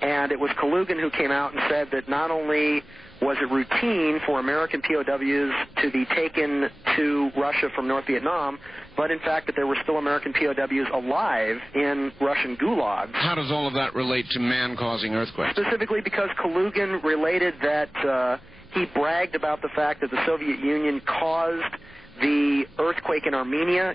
And it was Kalugin who came out and said that not only was it routine for American POWs to be taken to Russia from North Vietnam, but in fact that there were still American POWs alive in Russian gulags. How does all of that relate to man causing earthquakes? Specifically because Kalugin related that uh, he bragged about the fact that the Soviet Union caused the earthquake in Armenia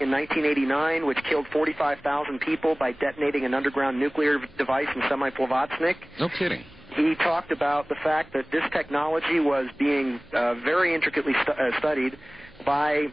in 1989, which killed 45,000 people by detonating an underground nuclear device in Semiplovotsnik. No kidding. He talked about the fact that this technology was being uh, very intricately stu- uh, studied by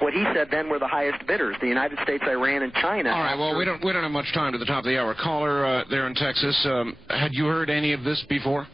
what he said then were the highest bidders, the United States, Iran, and China. All right. Well, we don't we don't have much time to the top of the hour. Caller uh, there in Texas, um, had you heard any of this before?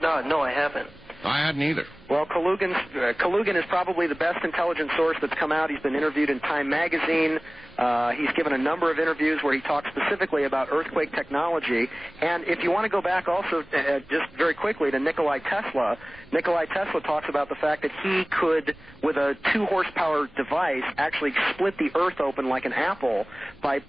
No, no, I haven't. I hadn't either. Well, Kalugin's, uh, Kalugin is probably the best intelligence source that's come out. He's been interviewed in Time magazine. Uh, he's given a number of interviews where he talks specifically about earthquake technology. And if you want to go back also, uh, just very quickly, to Nikolai Tesla, Nikolai Tesla talks about the fact that he could, with a two horsepower device, actually split the Earth open like an apple by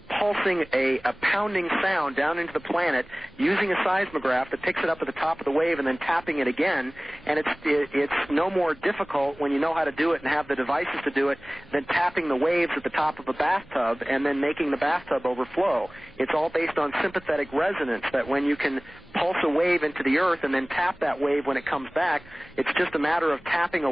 pulsing a, a pounding sound down into the planet using a seismograph that picks it up at the top of the wave and then tapping it again. And it's it, it's no more difficult when you know how to do it and have the devices to do it than tapping the waves at the top of a bathtub and then making the bathtub overflow. It's all based on sympathetic resonance that when you can pulse a wave into the earth and then tap that wave when it comes back, it's just a matter of tapping a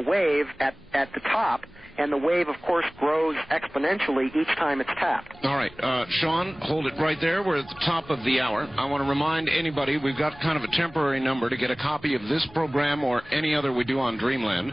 wave at, at the top and the wave, of course, grows exponentially each time it's tapped. All right, uh, Sean, hold it right there. We're at the top of the hour. I want to remind anybody we've got kind of a temporary number to get a copy of this program or any other we do on Dreamland.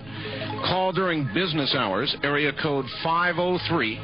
Call during business hours, area code 503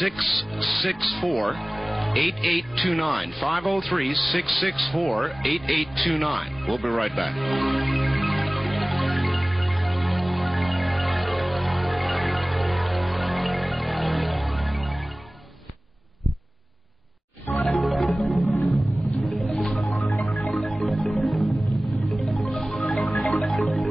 664 8829. 503 664 8829. We'll be right back.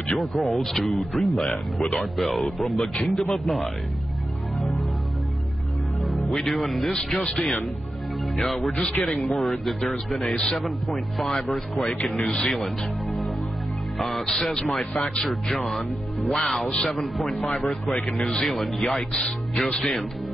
With your calls to Dreamland with Art Bell from the Kingdom of Nye. We do, and this just in. Uh, we're just getting word that there has been a 7.5 earthquake in New Zealand. Uh, says my faxer John, wow, 7.5 earthquake in New Zealand, yikes, just in.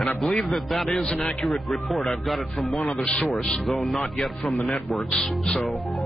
And I believe that that is an accurate report. I've got it from one other source, though not yet from the networks. So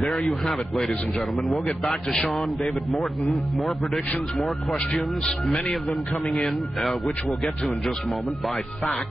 there you have it, ladies and gentlemen. We'll get back to Sean, David Morton, more predictions, more questions, many of them coming in, uh, which we'll get to in just a moment, by fax.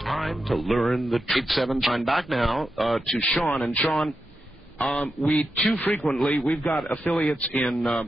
Time to learn the 87. I'm back now uh, to Sean. And Sean, um, we too frequently, we've got affiliates in uh,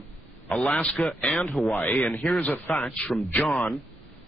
Alaska and Hawaii, and here's a fax from John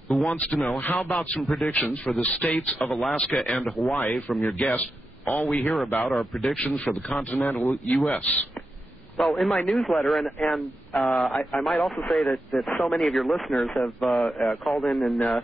who wants to know how about some predictions for the states of Alaska and Hawaii from your guest? All we hear about are predictions for the continental U.S. Well, in my newsletter, and, and uh, I, I might also say that, that so many of your listeners have uh, uh, called in and uh,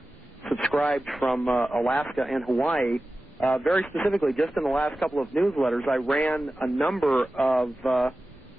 subscribed from uh, Alaska and Hawaii. Uh, very specifically, just in the last couple of newsletters, I ran a number of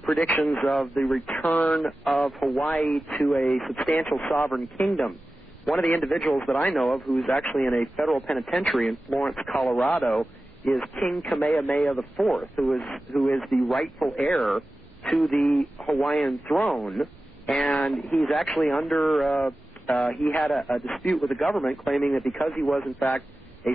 predictions of the return of Hawaii to a substantial sovereign kingdom. One of the individuals that I know of who's actually in a federal penitentiary in Florence, Colorado, is King Kamehameha IV, who is who is the rightful heir to the Hawaiian throne, and he's actually under. Uh, uh, he had a, a dispute with the government, claiming that because he was in fact a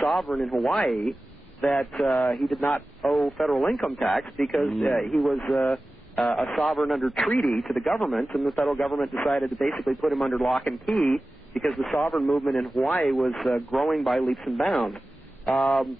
sovereign in Hawaii, that uh, he did not owe federal income tax because uh, he was uh, uh, a sovereign under treaty to the government, and the federal government decided to basically put him under lock and key because the sovereign movement in Hawaii was uh, growing by leaps and bounds. Um,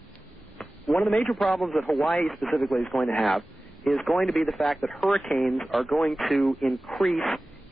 one of the major problems that Hawaii specifically is going to have is going to be the fact that hurricanes are going to increase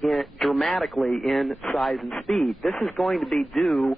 in, dramatically in size and speed. This is going to be due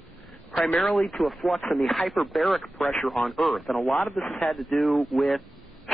primarily to a flux in the hyperbaric pressure on Earth, and a lot of this has had to do with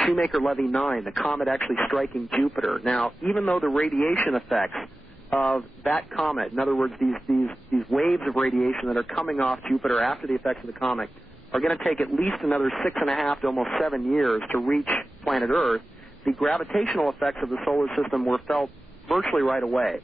Shoemaker-Levy 9, the comet actually striking Jupiter. Now, even though the radiation effects of that comet, in other words, these these these waves of radiation that are coming off Jupiter after the effects of the comet, are going to take at least another six and a half to almost seven years to reach planet Earth. The gravitational effects of the solar system were felt virtually right away,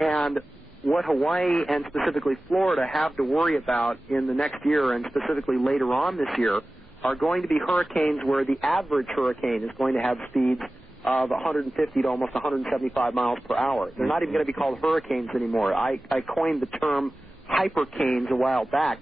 and what Hawaii and specifically Florida have to worry about in the next year and specifically later on this year are going to be hurricanes where the average hurricane is going to have speeds of 150 to almost 175 miles per hour. They're not even going to be called hurricanes anymore. I, I coined the term hypercanes a while back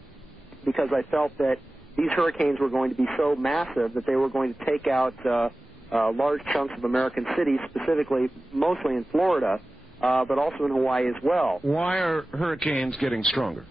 because I felt that these hurricanes were going to be so massive that they were going to take out uh, uh, large chunks of American cities, specifically mostly in Florida, uh, but also in Hawaii as well. Why are hurricanes getting stronger?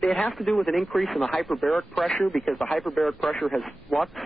It has to do with an increase in the hyperbaric pressure because the hyperbaric pressure has fluxed.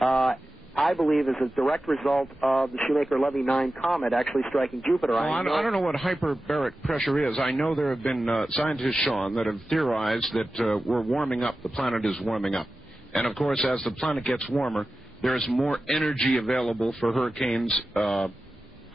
Uh, I believe as a direct result of the Shoemaker-Levy 9 comet actually striking Jupiter. Well, I, I, don't know what hyperbaric pressure is. I know there have been uh, scientists, Sean, that have theorized that uh, we're warming up. The planet is warming up. And of course, as the planet gets warmer, there's more energy available for hurricanes uh,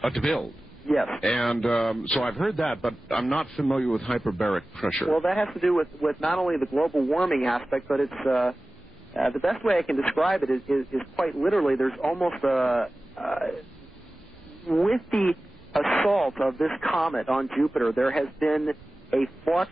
uh, to build. Yes. And um, so I've heard that, but I'm not familiar with hyperbaric pressure. Well, that has to do with, with not only the global warming aspect, but it's uh, the best way I can describe it is, is, is quite literally. There's almost a uh, with the assault of this comet on Jupiter, there has been a flux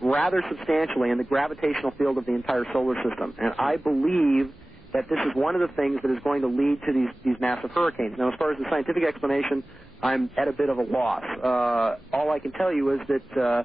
rather substantially in the gravitational field of the entire solar system, and I believe that this is one of the things that is going to lead to these these massive hurricanes. Now, as far as the scientific explanation, I'm at a bit of a loss. Uh, all I can tell you is that uh,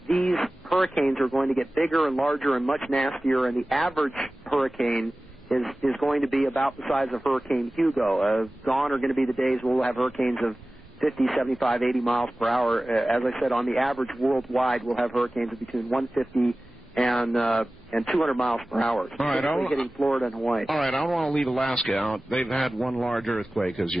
these hurricanes are going to get bigger and larger and much nastier, and the average hurricane is is going to be about the size of Hurricane Hugo. Uh, gone are going to be the days where we'll have hurricanes of 50, 75, 80 miles per hour. Uh, as I said, on the average worldwide, we'll have hurricanes of between 150 and uh, and 200 miles per hour. All right, I'll- hitting Florida and Hawaii. All right, I don't want to leave Alaska out. They've had one large earthquake, as you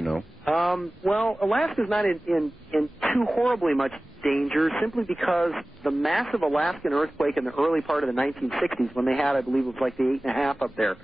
know. Um, well, Alaska's not in, in, in too horribly much danger simply because the massive Alaskan earthquake in the early part of the 1960s, when they had, I believe, it was like the eight and a half up there,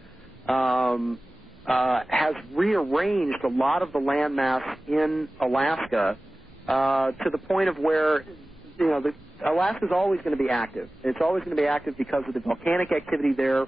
um, uh, has rearranged a lot of the landmass in Alaska uh, to the point of where, you know, the, Alaska's always going to be active. It's always going to be active because of the volcanic activity there.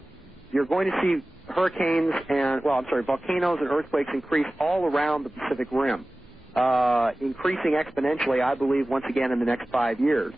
You're going to see hurricanes and, well, I'm sorry, volcanoes and earthquakes increase all around the Pacific Rim, increasing exponentially, I believe, once again in the next five years.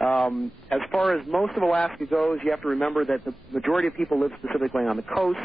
Um, as far as most of Alaska goes, you have to remember that the majority of people live specifically on the coast.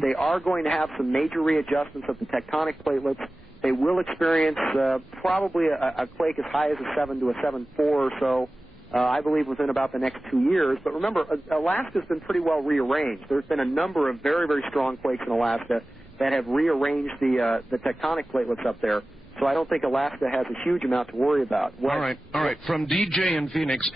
They are going to have some major readjustments of the tectonic platelets. They will experience uh, probably a, a quake as high as a 7 to a 7.4 or so, uh, I believe, within about the next two years. But remember, uh, Alaska's been pretty well rearranged. There's been a number of very, very strong quakes in Alaska that have rearranged the uh, the tectonic platelets up there. So I don't think Alaska has a huge amount to worry about. What- All right, all right. From DJ in Phoenix,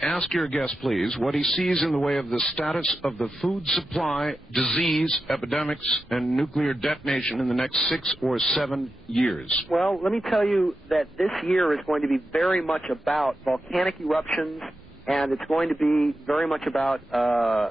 ask your guest, please, what he sees in the way of the status of the food supply, disease, epidemics, and nuclear detonation in the next six or seven years. Well, let me tell you that this year is going to be very much about volcanic eruptions, and it's going to be very much about uh,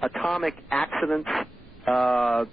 atomic accidents, uh,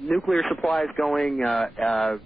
nuclear supplies going, uh, uh,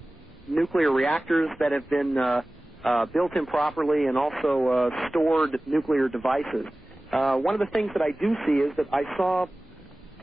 nuclear reactors that have been uh, uh, built improperly, and also uh, stored nuclear devices. Uh, one of the things that I do see is that I saw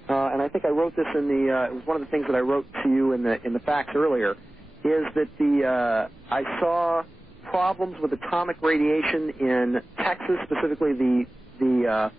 uh, and I think I wrote this in the. Uh, it was one of the things that I wrote to you in the in the facts earlier. Is that the uh, I saw problems with atomic radiation in Texas, specifically the the uh,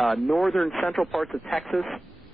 uh, northern central parts of Texas.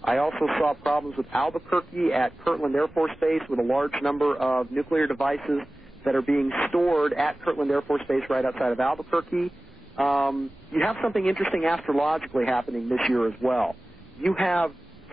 I also saw problems with Albuquerque at Kirtland Air Force Base with a large number of nuclear devices that are being stored at Kirtland Air Force Base right outside of Albuquerque. Um, you have something interesting astrologically happening this year as well. You have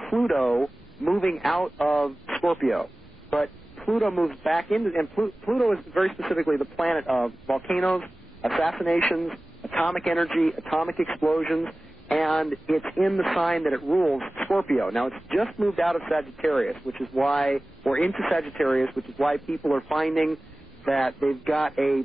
Pluto moving out of Scorpio, but Pluto moves back into, and Plu- Pluto is very specifically the planet of volcanoes, assassinations, atomic energy, atomic explosions, and it's in the sign that it rules, Scorpio. Now it's just moved out of Sagittarius, which is why, or into Sagittarius, which is why people are finding that they've got a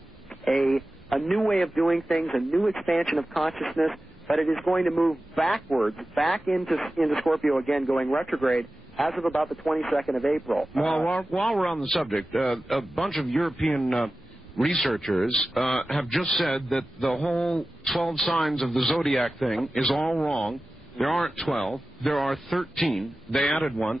a a new way of doing things, a new expansion of consciousness, but it is going to move backwards, back into into Scorpio again, going retrograde as of about the 22nd of April. Well, while, while we're on the subject, uh, a bunch of European uh, researchers uh, have just said that the whole 12 signs of the zodiac thing is all wrong. There aren't 12. There are 13. They added one.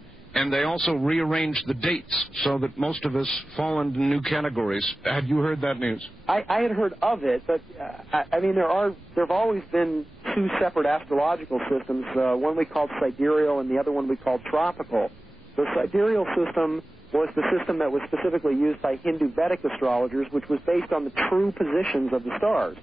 And they also rearranged the dates so that most of us fall into new categories. Had you heard that news? I, I had heard of it, but uh, I, I mean there are there have always been two separate astrological systems. Uh, one we called sidereal, and the other one we called tropical. The sidereal system was the system that was specifically used by Hindu Vedic astrologers, which was based on the true positions of the stars.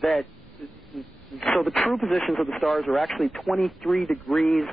That so the true positions of the stars are actually 23 degrees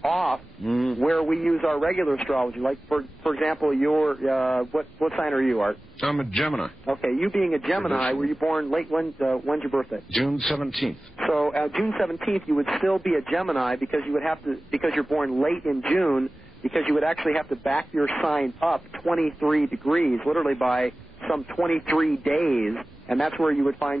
off Mm. where we use our regular astrology. Like for for example, your uh, what what sign are you, Art? I'm a Gemini, Okay, you being a Gemini, were you born late? When uh, when's your birthday? June 17th. So uh, June 17th, you would still be a Gemini because you would have to because you're born late in June because you would actually have to back your sign up 23 degrees, literally by some 23 days, and that's where you would find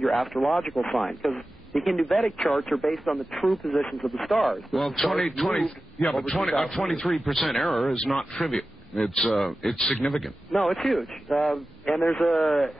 your astrological sign because the Hindu Vedic charts are based on the true positions of the stars. Well, So 20, it's 20 yeah, but 20, a 23% error is not trivial. It's uh, it's significant. No, it's huge. Um, and there's a,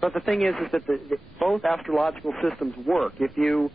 but the thing is, is that the, the, both astrological systems work. If you,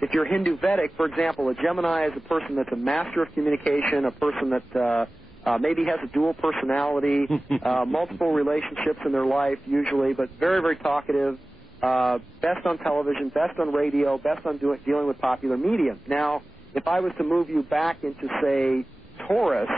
if you're Hindu Vedic, for example, a Gemini is a person that's a master of communication, a person that uh, uh, maybe has a dual personality, uh, multiple relationships in their life usually, but very, very talkative. Uh, best on television, best on radio, best on doing, dealing with popular media. Now, if I was to move you back into, say, Taurus,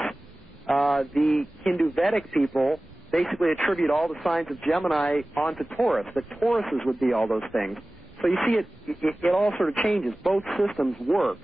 uh, the Hindu Vedic people basically attribute all the signs of Gemini onto Taurus. That Tauruses would be all those things. So you see, it it, it all sort of changes. Both systems work.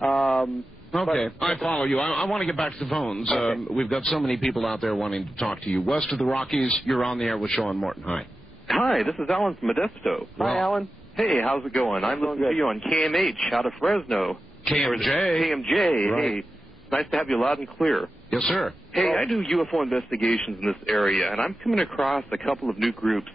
Um, Okay, I follow you. I, I want to get back to the phones. Um, we've got so many people out there wanting to talk to you. West of the Rockies, you're on the air with Sean Morton. Hi. Hi, this is Alan from Modesto. Hi, Alan. Hey, how's it going? I'm listening to you on KMH out of Fresno. KMJ. KMJ. Right. Hey, nice to have you loud and clear. Yes, sir. Hey, I do UFO investigations in this area, and I'm coming across a couple of new groups.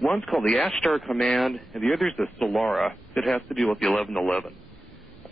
One's called the Ashtar Command, and the other's the Solara. That has to do with the 1111.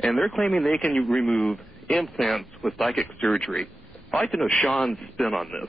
And they're claiming they can remove implants with psychic surgery. I'd like to know Sean's spin on this.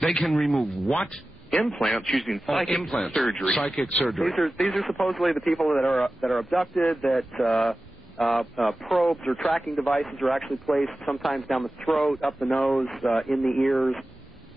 They can remove what? Implants using psychic Oh, implants. surgery. Psychic surgery. These are these are supposedly the people that are that are abducted. That uh, uh, uh, probes or tracking devices are actually placed sometimes down the throat, up the nose, uh, in the ears.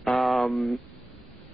Um,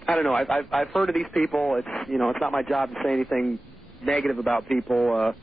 I don't know. I've, I've I've heard of these people. It's you know it's not my job to say anything negative about people.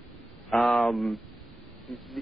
Uh, um,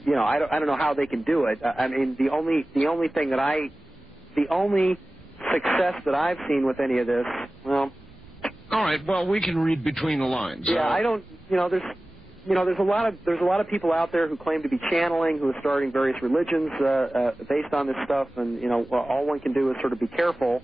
you know I don't I don't know how they can do it. I, I mean the only the only thing that I the only success that I've seen with any of this, well, All right. Well, we can read between the lines. yeah, Uh, I don't. You know, there's, you know, there's a lot of there's a lot of people out there who claim to be channeling, who are starting various religions uh, uh, based on this stuff, and you know, all one can do is sort of be careful.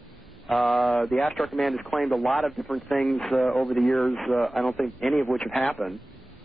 Uh, the Ashtar Command has claimed a lot of different things uh, over the years. Uh, I don't think any of which have happened.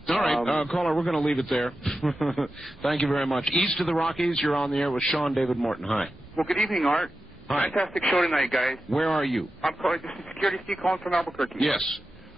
All right, Um, uh, caller, we're going to leave it there. Thank you very much. East of the Rockies, you're on the air with Sean David Morton. Hi. Well, good evening, Art. Hi. Fantastic show tonight, guys. Where are you? I'm calling. This is Security Steve calling from Albuquerque. Yes.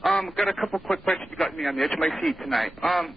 Um, got a couple quick questions. You got me on the edge of my seat tonight. Um,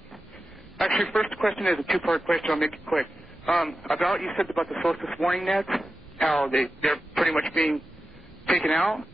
actually, first question is a two-part question. I'll make it quick. Um, about you said about the SOSUS warning nets, how they they're pretty much being taken out.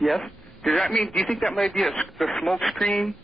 Yes. Does that mean? Do you think that might be a, a smoke screen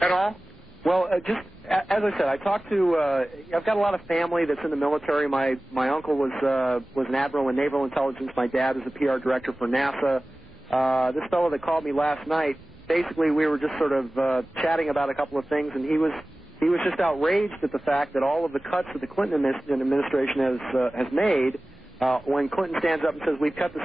at all? Well, uh, just as I said, I talked to. Uh, I've got a lot of family that's in the military. My my uncle was uh, was an admiral in naval intelligence. My dad was a PR director for NASA. Uh, this fellow that called me last night, basically, we were just sort of uh, chatting about a couple of things, and he was he was just outraged at the fact that all of the cuts that the Clinton administration has uh, has made. Uh, when Clinton stands up and says we've cut the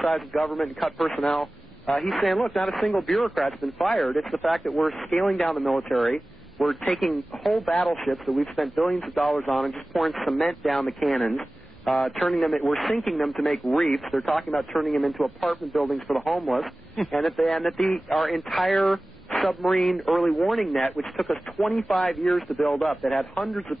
size of government and cut personnel, uh, he's saying, look, not a single bureaucrat's been fired. It's the fact that we're scaling down the military. We're taking whole battleships that we've spent billions of dollars on and just pouring cement down the cannons, uh, turning them. We're sinking them to make reefs. They're talking about turning them into apartment buildings for the homeless, and that the, and that the our entire submarine early warning net, which took us 25 years to build up, that had hundreds of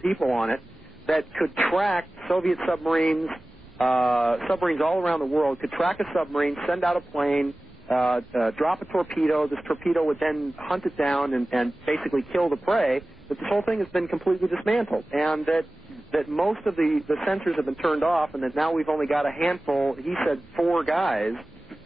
people on it, that could track Soviet submarines, uh, submarines all around the world, could track a submarine, send out a plane, uh, uh, drop a torpedo. This torpedo would then hunt it down and, and basically kill the prey. But this whole thing has been completely dismantled, and that that most of the the sensors have been turned off, and that now we've only got a handful. He said four guys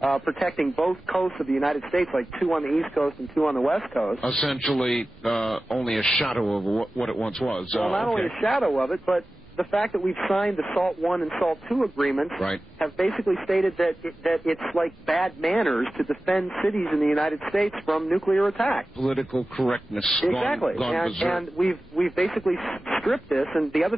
uh, protecting both coasts of the United States, like two on the East Coast and two on the West Coast. Essentially, uh, only a shadow of what, what it once was. Well, Uh, not okay. only a shadow of it, but the fact that we've signed the SALT One and SALT Two agreements Right. have basically stated that it, that it's like bad manners to defend cities in the United States from nuclear attack. Political correctness. Exactly, Gone, and, and we've we've basically stripped this. And the other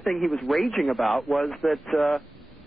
thing he was raging about was that uh,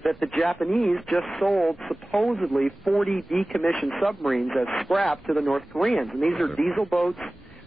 that the Japanese just sold supposedly 40 decommissioned submarines as scrap to the North Koreans, and these are diesel boats.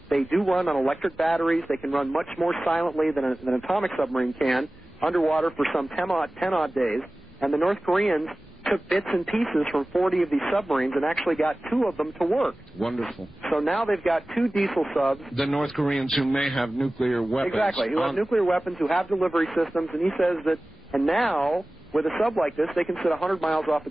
They do run on electric batteries. They can run much more silently than, a, than an atomic submarine can underwater for some 10 odd, 10 odd days. And the North Koreans took bits and pieces from 40 of these submarines and actually got two of them to work. Wonderful. So now they've got two diesel subs The North Koreans who may have nuclear weapons. Exactly. Who have um, nuclear weapons, who have delivery systems, and he says that, and now with a sub like this, they can sit 100 miles off the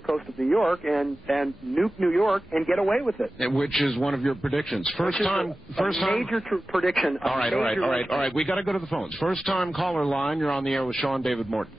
coast of New York and and nuke New York and get away with it. which is one of your predictions. First Which time. a, first a time. major tr- prediction. a All right, all right, all right, all right. We got to go to the phones. First time caller line. You're on the air with Sean David Morton.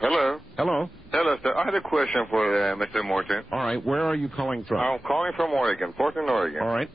Hello. Hello. Hello, sir. I had a question for uh, Mr. Morton. All right. Where are you calling from? I'm calling from Oregon, Portland, Oregon. All right.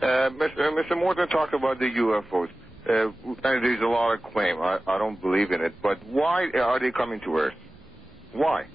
Uh, Mr. uh, Mr. Morton talked about the UFOs. Uh, and there's a lot of claim. I, I don't believe in it. But why are they coming to Earth? Why?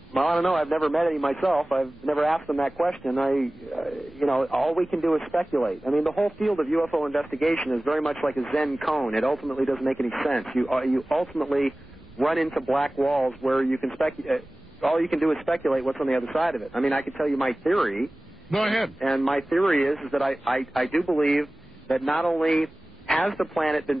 Well, I don't know. I've never met any myself. I've never asked them that question. I, uh, you know, all we can do is speculate. I mean, the whole field of UFO investigation is very much like a Zen koan. It ultimately doesn't make any sense. You, uh, you ultimately run into black walls where you can speculate. All you can do is speculate what's on the other side of it. I mean, I can tell you my theory. Go ahead. And my theory is, is that I, I, I do believe that not only has the planet been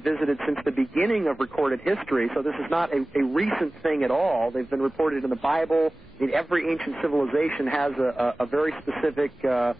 visited since the beginning of recorded history, so this is not a, a recent thing at all. They've been reported in the Bible. I mean, every ancient civilization has a, a, a very specific uh,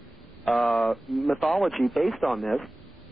uh, mythology based on this,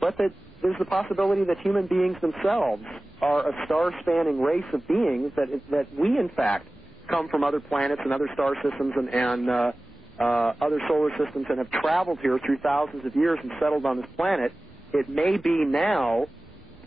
but that there's the possibility that human beings themselves are a star-spanning race of beings that that we, in fact, come from other planets and other star systems and, and uh, uh, other solar systems and have traveled here through thousands of years and settled on this planet. It may be now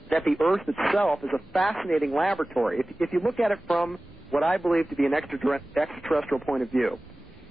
that the Earth itself is a fascinating laboratory. If, if you look at it from what I believe to be an extra, extraterrestrial point of view,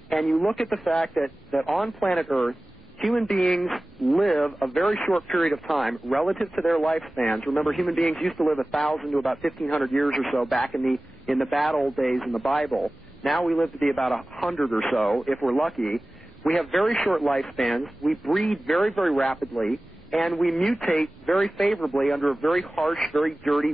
and you look at the fact that, that on planet Earth, human beings live a very short period of time relative to their lifespans. Remember, human beings used to live a thousand to about fifteen hundred years or so back in the in the bad old days in the Bible. Now we live to be about a hundred or so, if we're lucky. We have very short lifespans. We breed very, very rapidly, and we mutate very favorably under a very harsh, very dirty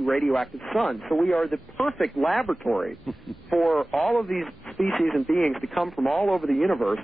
radioactive sun. So we are the perfect laboratory for all of these species and beings to come from all over the universe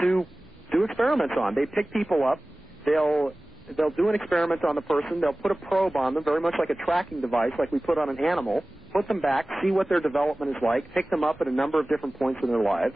to do experiments on. They pick people up, they'll they'll do an experiment on the person, they'll put a probe on them, very much like a tracking device, like we put on an animal, put them back, see what their development is like, pick them up at a number of different points in their lives.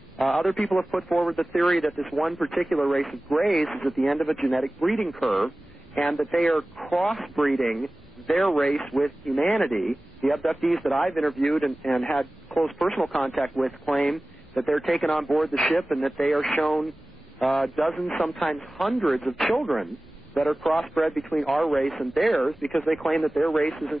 Uh, other people have put forward the theory that this one particular race of grays is at the end of a genetic breeding curve, and that they are crossbreeding their race with humanity. The abductees that I've interviewed and, and had close personal contact with claim that they're taken on board the ship and that they are shown uh, dozens, sometimes hundreds of children that are crossbred between our race and theirs because they claim that their race is in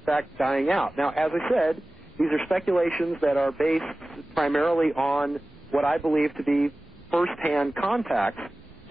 fact dying out. Now, as I said, these are speculations that are based primarily on what I believe to be first-hand contacts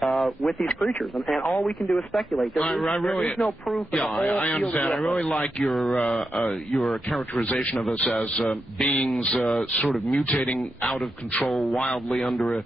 uh, with these creatures, and, and all we can do is speculate. There I- is- I really- is no proof. in Yeah, the I, I understand. I really like your uh, uh, your characterization of us as uh, beings uh, sort of mutating out of control wildly under a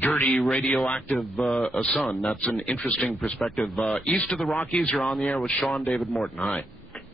dirty radioactive uh, a sun. That's an interesting perspective. Uh, east of the Rockies, you're on the air with Sean David Morton. Hi.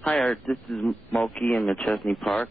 Hi, Art. This is Moki in Machesney Park.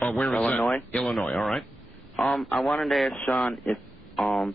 Oh, where is that? Illinois. Illinois. All right. Um, I wanted to ask Sean if um,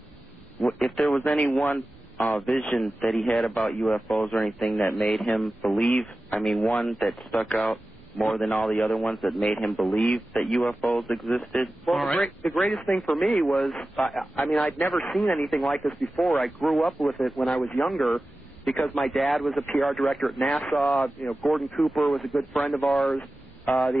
w- if there was any one uh, vision that he had about UFOs or anything that made him believe. I mean, one that stuck out more than all the other ones that made him believe that UFOs existed. Well, the, great, the greatest thing for me was, I, I mean, I'd never seen anything like this before. I grew up with it when I was younger, because my dad was a PR director at NASA. You know, Gordon Cooper was a good friend of ours. Uh, the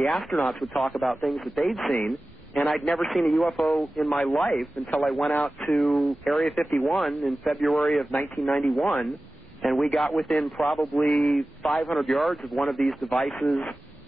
astronauts would talk about things that they'd seen, and I'd never seen a UFO in my life until I went out to Area 51 in February of 1991, and we got within probably 500 yards of one of these devices,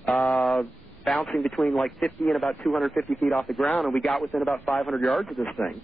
uh, bouncing between like 50 and about 250 feet off the ground, and we got within about 500 yards of this thing.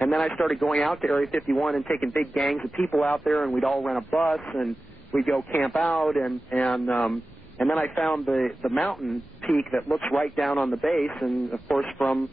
And then I started going out to Area 51 and taking big gangs of people out there, and we'd all rent a bus and we'd go camp out, and and um, and then I found the the mountain peak that looks right down on the base, and of course from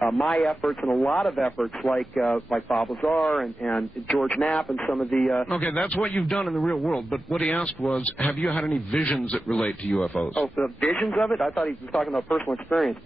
uh, my efforts and a lot of efforts like uh, like Bob Lazar and, and George Knapp and some of the uh, Okay, that's what you've done in the real world. But what he asked was, have you had any visions that relate to UFOs? Oh, the visions of it? I thought he was talking about personal experience.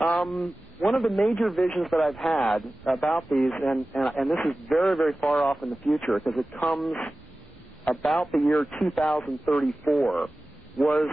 Um, one of the major visions that I've had about these, and, and, and this is very, very far off in the future because it comes about the year 2034, was,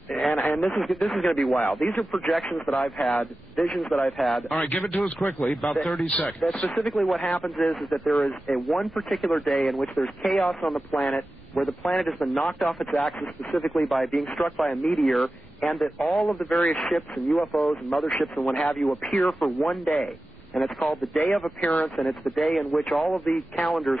and, and this is this is going to be wild. These are projections that I've had, visions that I've had. All right, give it to us quickly, about That- 30 seconds. That specifically what happens is, is that there is a one particular day in which there's chaos on the planet, where the planet has been knocked off its axis specifically by being struck by a meteor, and that all of the various ships and UFOs and motherships and what have you appear for one day. And it's called the Day of Appearance, and it's the day in which all of the calendars,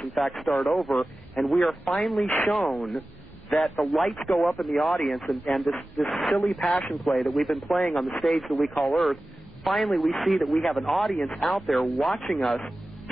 in fact, start over. And we are finally shown that the lights go up in the audience, and, and this, this silly passion play that we've been playing on the stage that we call Earth, finally we see that we have an audience out there watching us,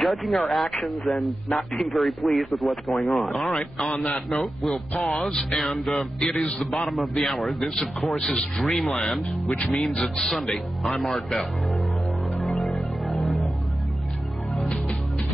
judging our actions, and not being very pleased with what's going on. All right, on that note, we'll pause, and uh, it is the bottom of the hour. This, of course, is Dreamland, which means it's Sunday. I'm Art Bell.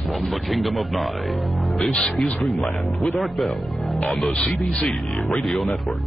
From the Kingdom of Nye, this is Dreamland with Art Bell on the CBC Radio Network.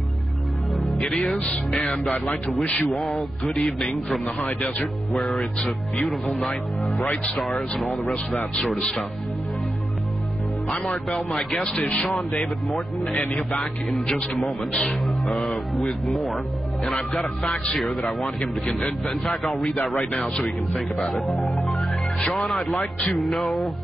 It is, and I'd like to wish you all good evening from the high desert, where it's a beautiful night, bright stars, and all the rest of that sort of stuff. I'm Art Bell. My guest is Sean David Morton, and he'll be back in just a moment uh, with more. And I've got a fax here that I want him to. Con- in in fact, I'll read that right now so he can think about it. Sean, I'd like to know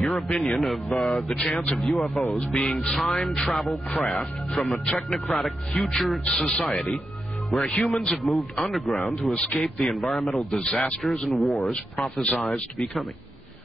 your opinion of uh, the chance of UFOs being time travel craft from a technocratic future society where humans have moved underground to escape the environmental disasters and wars prophesied to be coming.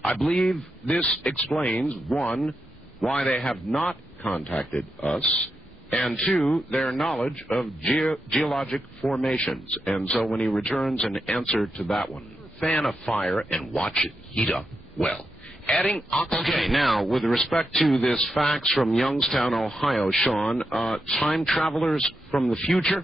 I believe this explains one, why they have not contacted us, and two, their knowledge of geo- geologic formations. And so when he returns an answer to that one, fan a fire and watch it heat up well. Adding oxygen. Okay, now with respect to this fax from Youngstown, Ohio, Sean, uh, time travelers from the future.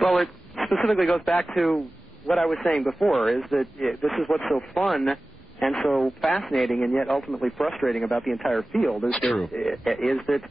Well, it specifically goes back to what I was saying before, is that it, this is what's so fun and so fascinating and yet ultimately frustrating about the entire field, is True. that, is that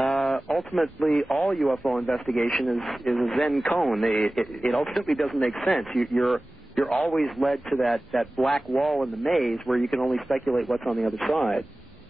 uh, ultimately all UFO investigation is, is a Zen koan. It, it, it ultimately doesn't make sense. You, you're you're always led to that, that black wall in the maze where you can only speculate what's on the other side.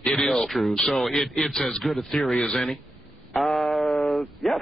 It is So- true. So it, it's as good a theory as any. Uh, yes.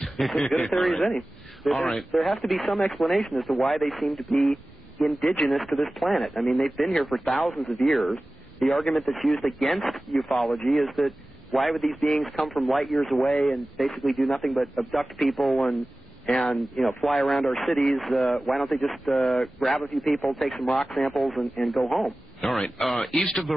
It's as good a theory as any. There, All right. there has to be some explanation as to why they seem to be indigenous to this planet. I mean, they've been here for thousands of years. The argument that's used against ufology is that why would these beings come from light years away and basically do nothing but abduct people and and you know fly around our cities? Uh, why don't they just uh, grab a few people, take some rock samples, and, and go home? All right. Uh, east of the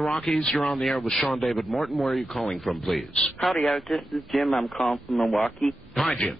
Rockies, you're on the air with Sean David Morton. Where are you calling from, please? Howdy, Art. This is Jim. I'm calling from Milwaukee. Hi, Jim.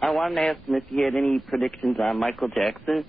I wanted to ask him if he had any predictions on Michael Jackson.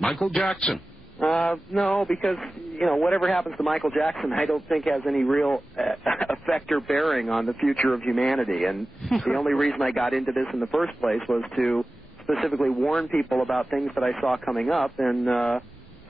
Michael Jackson. Uh, no, because you know whatever happens to Michael Jackson, I don't think has any real uh, effect or bearing on the future of humanity. And the only reason I got into this in the first place was to specifically warn people about things that I saw coming up, and uh,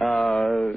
uh,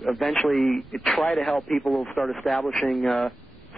eventually try to help people start establishing uh,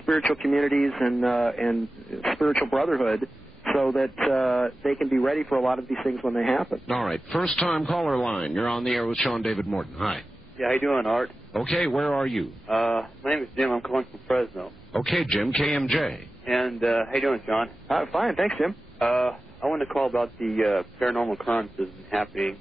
spiritual communities and uh, and spiritual brotherhood, so that uh, they can be ready for a lot of these things when they happen. All right. First time caller line. You're on the air with Sean David Morton. Hi. Yeah, how you doing, Art? Okay, where are you? Uh, my name is Jim. I'm calling from Fresno. Okay, Jim, KMJ. And uh, how you doing, John? Uh, fine, thanks, Jim. Uh, I wanted to call about the uh, paranormal occurrences happening,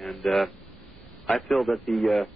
and uh, I feel that the uh,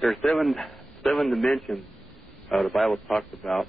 there are seven seven dimensions uh, the Bible talks about,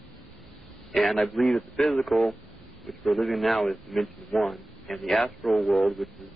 And I believe that the physical, which we're living now, is dimension one, and the astral world, which is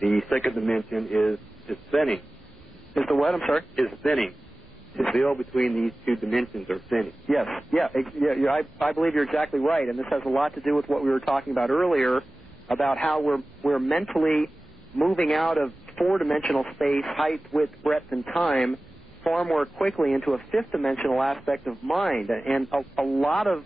the second dimension, is is thinning. Is the what? I'm sorry. Is thinning. The veil between these two dimensions are thinning. Yes, yeah, yeah, I, I believe you're exactly right, and this has a lot to do with what we were talking about earlier about how we're we're mentally moving out of four-dimensional space, height, width, breadth, and time far more quickly into a fifth-dimensional aspect of mind, and a, a lot of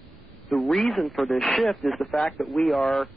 the reason for this shift is the fact that we are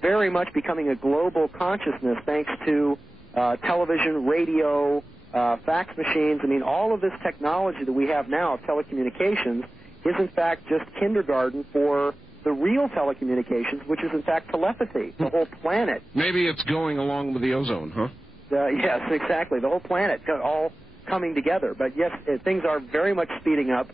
very much becoming a global consciousness thanks to uh, television, radio, uh, fax machines. I mean, all of this technology that we have now of telecommunications is in fact just kindergarten for the real telecommunications, which is in fact telepathy, the whole planet. Maybe it's going along with the ozone, huh? Uh, yes, exactly. The whole planet all coming together. But yes, uh, things are very much speeding up,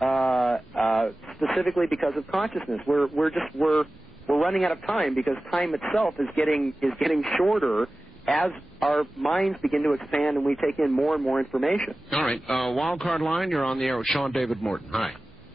uh, uh, specifically because of consciousness. We're we're just we're we're running out of time because time itself is getting is getting shorter as our minds begin to expand and we take in more and more information. All right. Uh, wild card line, you're on the air with Sean David Morton. Hi.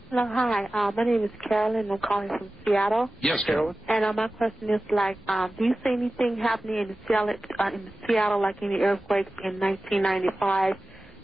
Hello, hi. Uh, my name is Carolyn. I'm calling from Seattle. Yes, Carolyn. And uh, my question is like, um, do you see anything happening in Seattle, uh, in Seattle, like any earthquakes in 1995?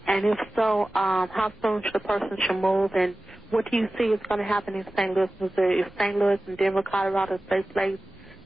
And if so, um, how soon should a person should move? And what do you see is going to happen in St. Louis, Missouri? Is St. Louis and Denver, Colorado a safe place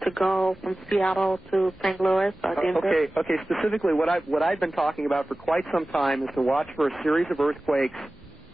to go from Seattle to St. Louis or Denver? Okay, okay. Specifically, what I what I've been talking about for quite some time is to watch for a series of earthquakes,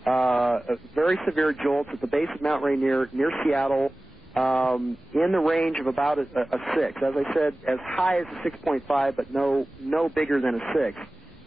uh, very severe jolts at the base of Mount Rainier near Seattle, um, in the range of about a, a six. As I said, as high as a 6.5, but no no bigger than a six.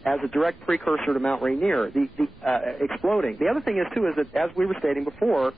As a direct precursor to Mount Rainier, the, the uh, exploding. The other thing is too is that as we were stating before,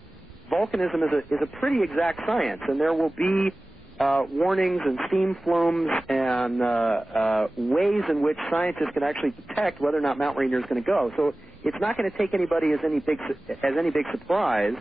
volcanism is a is a pretty exact science, and there will be uh, warnings and steam flumes and uh, uh, ways in which scientists can actually detect whether or not Mount Rainier is going to go. So it's not going to take anybody as any big as any big surprise.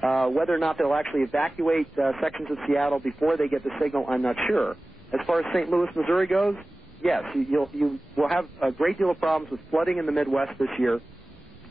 Uh, whether or not they'll actually evacuate uh, sections of Seattle before they get the signal, I'm not sure. As far as St. Louis, Missouri goes, yes, you, you'll you will have a great deal of problems with flooding in the Midwest this year.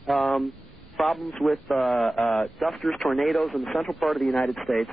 Um, problems with uh, uh, dusters, tornadoes in the central part of the United States.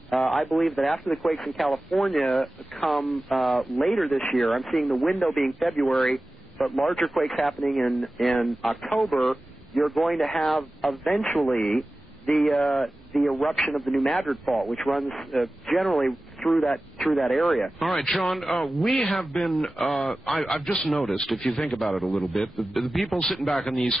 Uh, I believe that after the quakes in California come uh, later this year, I'm seeing the window being February, but larger quakes happening in in October. You're going to have eventually the uh, the eruption of the New Madrid Fault, which runs uh, generally through that through that area. All right, Sean. Uh, we have been. Uh, I, I've just noticed, if you think about it a little bit, the, the people sitting back on the East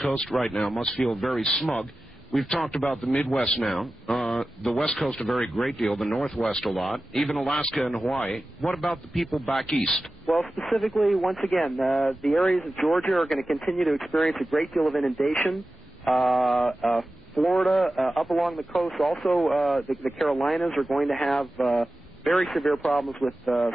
Coast right now must feel very smug. We've talked about the Midwest now, uh, the West Coast a very great deal, the Northwest a lot, even Alaska and Hawaii. What about the people back east? Well, specifically, once again, uh, the areas of Georgia are going to continue to experience a great deal of inundation. Uh, uh, Florida, uh, up along the coast, also uh, the, the Carolinas are going to have uh, very severe problems with uh,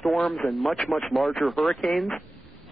storms and much, much larger hurricanes.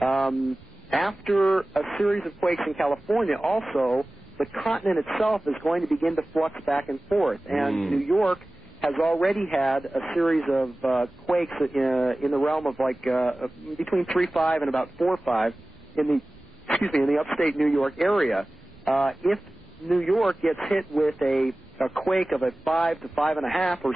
Um, after a series of quakes in California, also, the continent itself is going to begin to flux back and forth. And Mm. New York has already had a series of uh, quakes in, in the realm of like uh, between three five and about four five in the excuse me in the upstate New York area. Uh, if New York gets hit with a, a quake of a five to five and a half or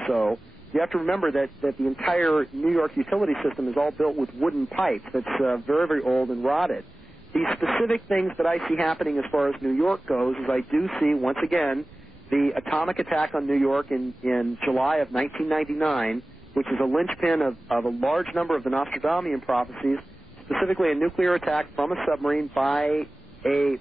so, you have to remember that, that the entire New York utility system is all built with wooden pipes that's uh, very, very old and rotted. The specific things that I see happening as far as New York goes is I do see, once again, the atomic attack on New York in, in July of 1999, which is a linchpin of, of a large number of the Nostradamus prophecies, specifically a nuclear attack from a submarine by a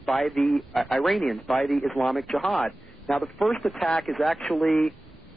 by the uh, Iranians, by the Islamic Jihad. Now, the first attack is actually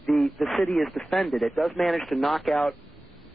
the the city is defended. It does manage to knock out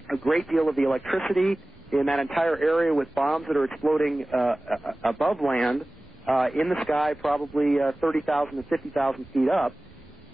a great deal of the electricity in that entire area with bombs that are exploding uh, uh, above land uh, in the sky, probably uh, 30,000 to 50,000 feet up.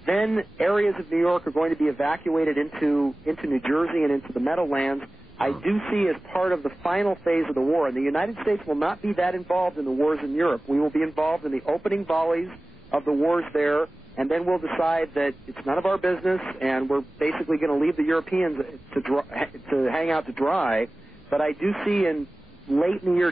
Then areas of New York are going to be evacuated into into New Jersey and into the Meadowlands. I do see as part of the final phase of the war, and the United States will not be that involved in the wars in Europe. We will be involved in the opening volleys of the wars there, and then we'll decide that it's none of our business, and we're basically going to leave the Europeans to dry, to hang out to dry. But I do see in late in the year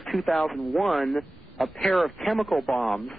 2001 a pair of chemical bombs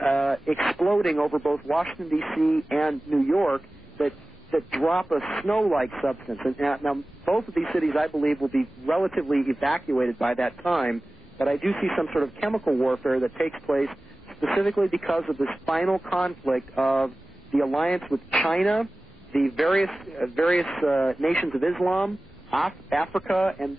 uh, exploding over both Washington D.C. and New York, that that drop a snow-like substance. And now, now, both of these cities, I believe, will be relatively evacuated by that time. But I do see some sort of chemical warfare that takes place specifically because of this final conflict of the alliance with China, the various uh, various uh, nations of Islam, Af- Africa, and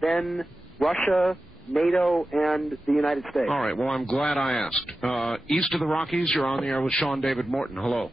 then Russia, NATO, and the United States. All right. Well, I'm glad I asked. Uh, east of the Rockies, you're on the air with Sean David Morton. Hello.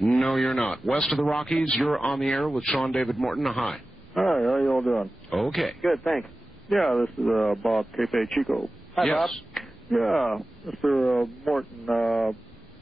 No, you're not. West of the Rockies, you're on the air with Sean David Morton. Hi. Hi, how you all doing? Okay. Good, thanks. Yeah, this is uh, Bob Tepe Chico. Hi, yes. Bob. Yeah, Mr. Uh, Morton uh,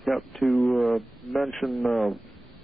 got to uh, mention uh,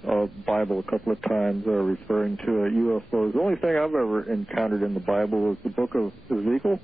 uh, Bible a couple of times, uh, referring to uh, UFOs. The only thing I've ever encountered in the Bible is the book of Ezekiel.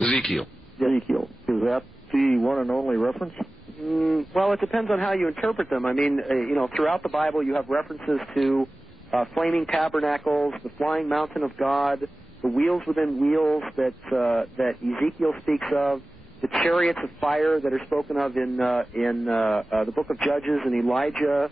Ezekiel. Ezekiel. Is that the one and only reference? Mm, well, it depends on how you interpret them. I mean, uh, you know, throughout the Bible, you have references to uh, flaming tabernacles, the flying mountain of God, the wheels within wheels that uh, that Ezekiel speaks of, the chariots of fire that are spoken of in uh, in uh, uh, the book of Judges and Elijah.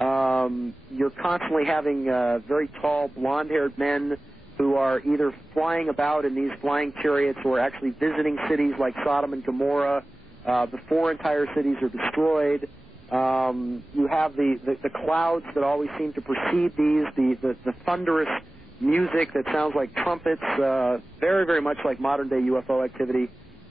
Um, you're constantly having uh, very tall, blonde-haired men who are either flying about in these flying chariots or actually visiting cities like Sodom and Gomorrah uh, before entire cities are destroyed. Um, you have the, the, the clouds that always seem to precede these, the, the, the thunderous music that sounds like trumpets, uh, very, very much like modern day UFO activity.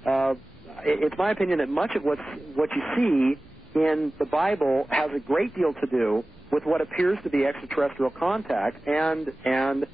Uh, it's my opinion that much of what's, what you see in the Bible has a great deal to do with what appears to be extraterrestrial contact and, and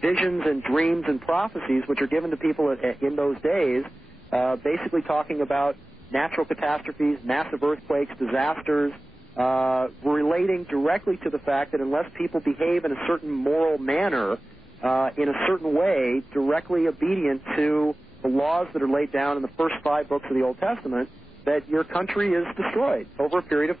visions and dreams and prophecies which are given to people in those days, uh, basically talking about natural catastrophes, massive earthquakes, disasters, uh, relating directly to the fact that unless people behave in a certain moral manner, uh, in a certain way, directly obedient to the laws that are laid down in the first five books of the Old Testament, that your country is destroyed over a period of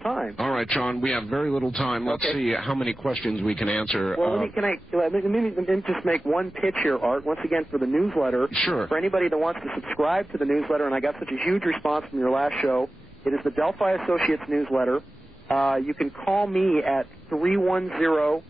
time. All right, Sean. We have very little time. Let's Okay. see how many questions we can answer. Well, Uh, let me, can I let me, let me let me just make one pitch here, Art? Once again, for the newsletter. Sure. For anybody that wants to subscribe to the newsletter, and I got such a huge response from your last show, it is the Delphi Associates newsletter. Uh, you can call me at 310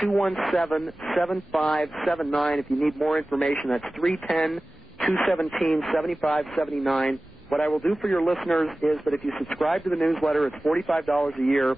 217 7579 if you need more information. That's 310 217 7579. What I will do for your listeners is that if you subscribe to the newsletter, it's $45 a year.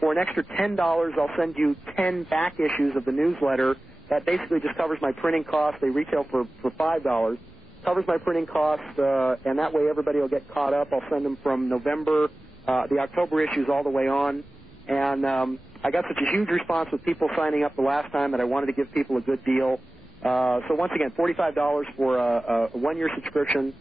For an extra $10, I'll send you 10 back issues of the newsletter. That basically just covers my printing costs. They retail for, for $5. Covers my printing costs, uh, and that way everybody will get caught up. I'll send them from November, uh, the October issues all the way on. And um, I got such a huge response with people signing up the last time that I wanted to give people a good deal. Uh, so once again, $45 for a, a one-year subscription.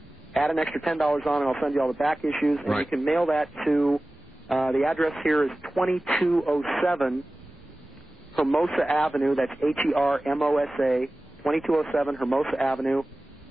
Add an extra $10 on, and I'll send you all the back issues. And you can mail that to uh, the address here is 2207 Hermosa Avenue. That's H E R M O S A, 2207 Hermosa Avenue,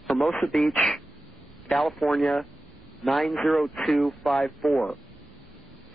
Hermosa Beach, California, 90254.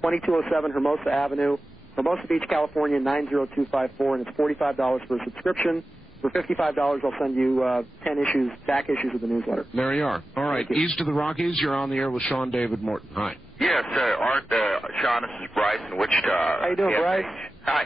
2207 Hermosa Avenue, Hermosa Beach, California, 90254, and it's $45 for a subscription. For $55, I'll send you uh, 10 issues, back issues of the newsletter. There you are. All right. East of the Rockies, you're on the air with Sean David Morton. Hi. Yes, uh, Art, uh, Sean, this is Bryce in Wichita. How you doing, Yeah, Bryce? Hi.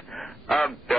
Um, uh,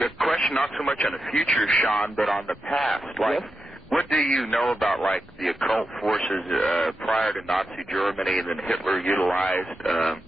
a, a question not so much on the future, Sean, but on the past. Like, what do you know about like the occult forces uh, prior to Nazi Germany and then Hitler utilized um,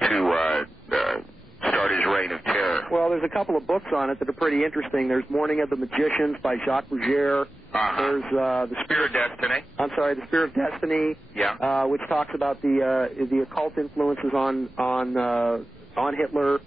to uh, uh, start his reign of terror? Well, there's a couple of books on it that are pretty interesting. There's Morning of the Magicians by Jacques Bergier. uh There's uh, the Spirit of Destiny. I'm sorry, the Spirit of Destiny, Yeah. uh, which talks about the uh, the occult influences on on uh, on Hitler.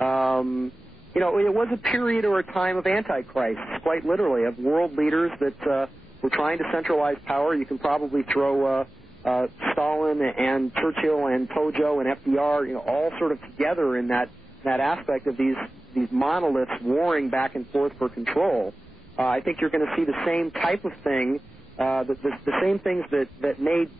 Um, you know, it was a period or a time of antichrist, quite literally, of world leaders that uh, were trying to centralize power. You can probably throw uh, uh, Stalin and Churchill and Tojo and FDR, you know, all sort of together in that that aspect of these these monoliths warring back and forth for control. Uh, I think you're going to see the same type of thing. Uh, the, the, the same things that, that made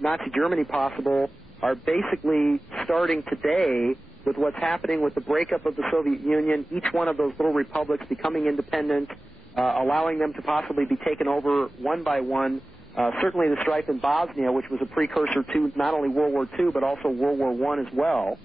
Nazi Germany possible are basically starting today with what's happening with the breakup of the Soviet Union, each one of those little republics becoming independent, uh, allowing them to possibly be taken over one by one. Uh, certainly the strife in Bosnia, which was a precursor to not only World War II, but also World War I as well.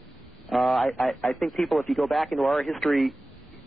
Uh, I, I, I think people, if you go back into our history,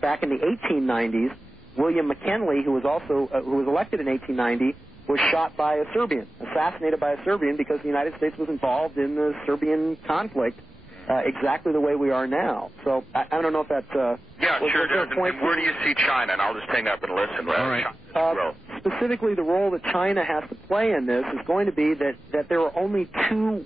back in the 1890s, William McKinley, who was also uh, who was elected in 1890, was shot by a Serbian, assassinated by a Serbian because the United States was involved in the Serbian conflict. Uh, exactly the way we are now. So I, I don't know if that. Uh, Yeah, was, sure was there a does. And, point and where do you see China? And I'll just hang up and listen. All right. uh, specifically, the role that China has to play in this is going to be that, that there are only two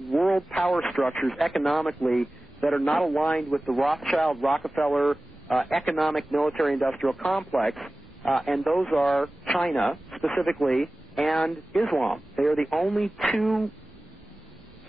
world power structures economically that are not aligned with the Rothschild Rockefeller uh, economic military industrial complex, uh, and those are China specifically and Islam. They are the only two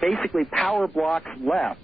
basically power blocks left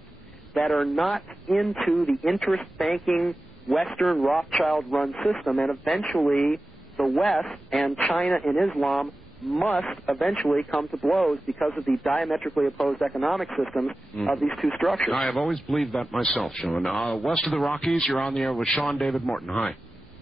that are not into the interest banking Western Rothschild run system, and eventually the West and China and Islam must eventually come to blows because of the diametrically opposed economic systems Mm. of these two structures. I have always believed that myself, Sean. Uh, west of the Rockies, you're on the air with Sean David Morton. Hi.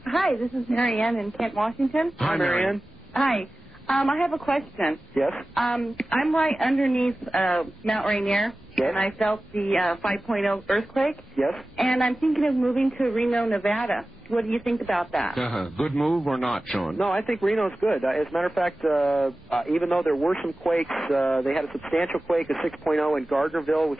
Hi, this is Marianne in Kent, Washington. Hi, Marianne. Hi. Um, I have a question. Yes. Um, I'm right underneath uh, Mount Rainier, and I felt the uh, 5.0 earthquake, Yes. and I'm thinking of moving to Reno, Nevada. What do you think about that? Uh-huh. Good move or not, Sean? No, I think Reno's good. Uh, as a matter of fact, uh, uh, even though there were some quakes, uh, they had a substantial quake, a 6.0 in Gardnerville, which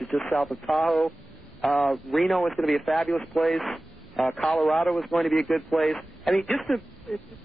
is just south of Tahoe. Uh, Reno is going to be a fabulous place. Uh, Colorado is going to be a good place. I mean, just to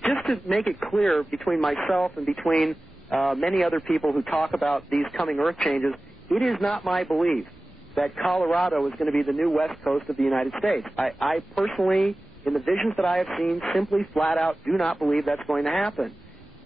just to make it clear between myself and between uh, many other people who talk about these coming Earth changes, it is not my belief that Colorado is going to be the new west coast of the United States. I, I personally, in the visions that I have seen, simply flat out do not believe that's going to happen.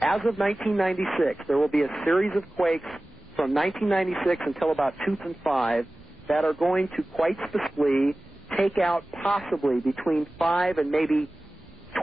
As of 1996, there will be a series of quakes from 1996 until about 2005 that are going to quite specifically take out possibly between 5 and maybe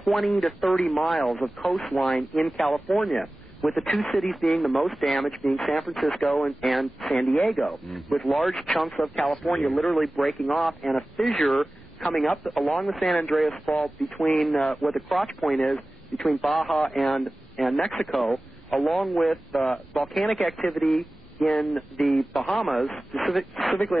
20 to 30 miles of coastline in California, with the two cities being the most damaged being San Francisco and, and San Diego, mm-hmm. with large chunks of California literally breaking off and a fissure coming up along the San Andreas Fault between uh, where the crotch point is between Baja and and Mexico, along with uh, volcanic activity in the Bahamas, specific, specifically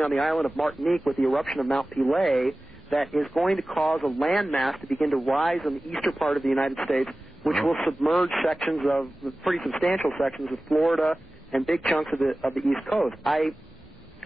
on the island of Martinique with the eruption of Mount Pelée, that is going to cause a landmass to begin to rise in the eastern part of the United States, which will submerge sections of pretty substantial sections of Florida and big chunks of the of the East Coast. I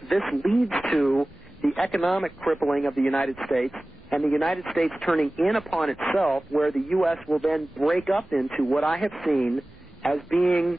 this leads to the economic crippling of the United States and the United States turning in upon itself, where the U.S. will then break up into what I have seen as being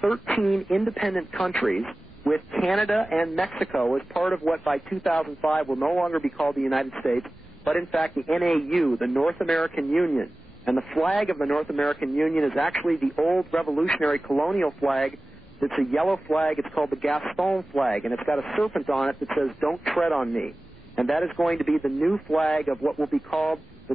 13 independent countries with Canada and Mexico as part of what by 2005 will no longer be called the United States, but in fact the NAU, the North American Union. And the flag of the North American Union is actually the old revolutionary colonial flag. It's a yellow flag. It's called the Gadsden flag, and it's got a serpent on it that says, Don't tread on me. And that is going to be the new flag of what will be called the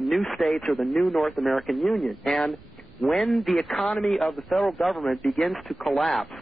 new states or the new North American Union. And when the economy of the federal government begins to collapse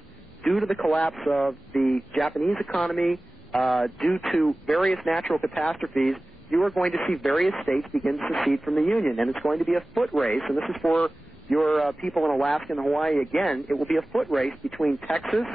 due to the collapse of the Japanese economy, uh, due to various natural catastrophes, you are going to see various states begin to secede from the Union. And it's going to be a foot race, and this is for your uh, people in Alaska and Hawaii again. It will be a foot race between Texas,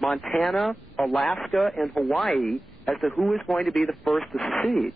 Montana, Alaska, and Hawaii as to who is going to be the first to secede.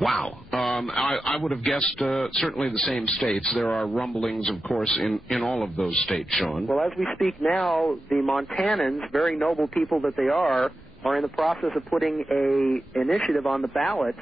Wow. Um, I, I would have guessed uh, certainly the same states. There are rumblings, of course, in, in all of those states, Sean. Well, as we speak now, the Montanans, very noble people that they are, are in the process of putting a initiative on the ballot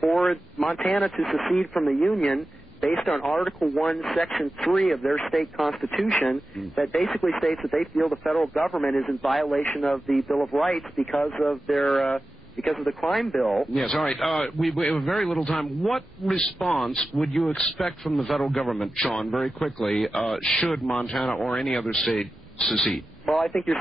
for Montana to secede from the Union based on Article 1, Section 3 of their state constitution that basically states that they feel the federal government is in violation of the Bill of Rights because of their uh, because of the crime bill. Yes, all right. Uh, we, we have very little time. What response would you expect from the federal government, Sean, very quickly, uh, should Montana or any other state secede? Well, I think you're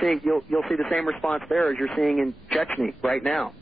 seeing you'll you'll see the same response there as you're seeing in Chechnya right now.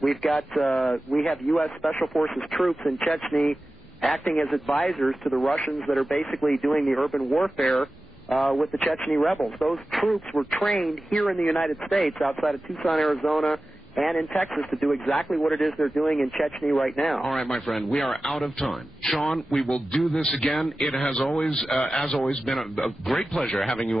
We've got uh, we have U.S. Special Forces troops in Chechnya acting as advisors to the Russians that are basically doing the urban warfare uh, with the Chechnya rebels. Those troops were trained here in the United States, outside of Tucson, Arizona, and in Texas, to do exactly what it is they're doing in Chechnya right now. All right, my friend, we are out of time. Sean, we will do this again. It has always, uh, as always, been a, a great pleasure having you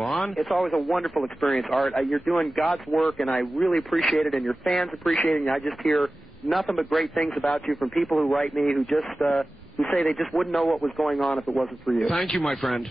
on. It's always a wonderful experience, Art. Uh, you're doing God's work, and I really appreciate it, and your fans appreciate it. And I just hear nothing but great things about you from people who write me who just uh, who say they just wouldn't know what was going on if it wasn't for you. Thank you, my friend.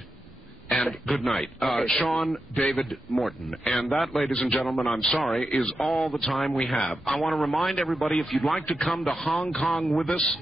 And good night. Uh, Sean David Morton. And that, ladies and gentlemen, I'm sorry, is all the time we have. I want to remind everybody if you'd like to come to Hong Kong with us,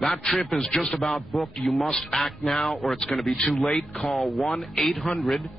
that trip is just about booked. You must act now or it's going to be too late. Call 1 800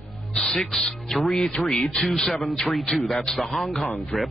633 2732. That's the Hong Kong trip.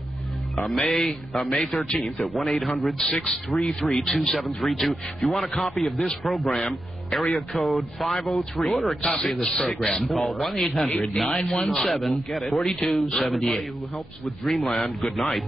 Uh, May uh, May 13th at 1 800 633 2732. If you want a copy of this program, area code 503. Order a copy of this program. Call 1 800 917 4278. who helps with Dreamland, good night.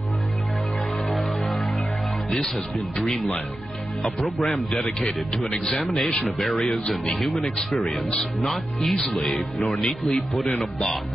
This has been Dreamland, a program dedicated to an examination of areas in the human experience not easily nor neatly put in a box.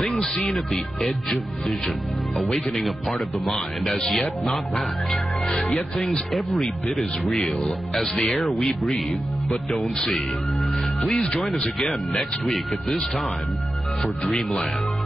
Things seen at the edge of vision, awakening a part of the mind as yet not mapped. Yet things every bit as real as the air we breathe but don't see. Please join us again next week at this time for Dreamland.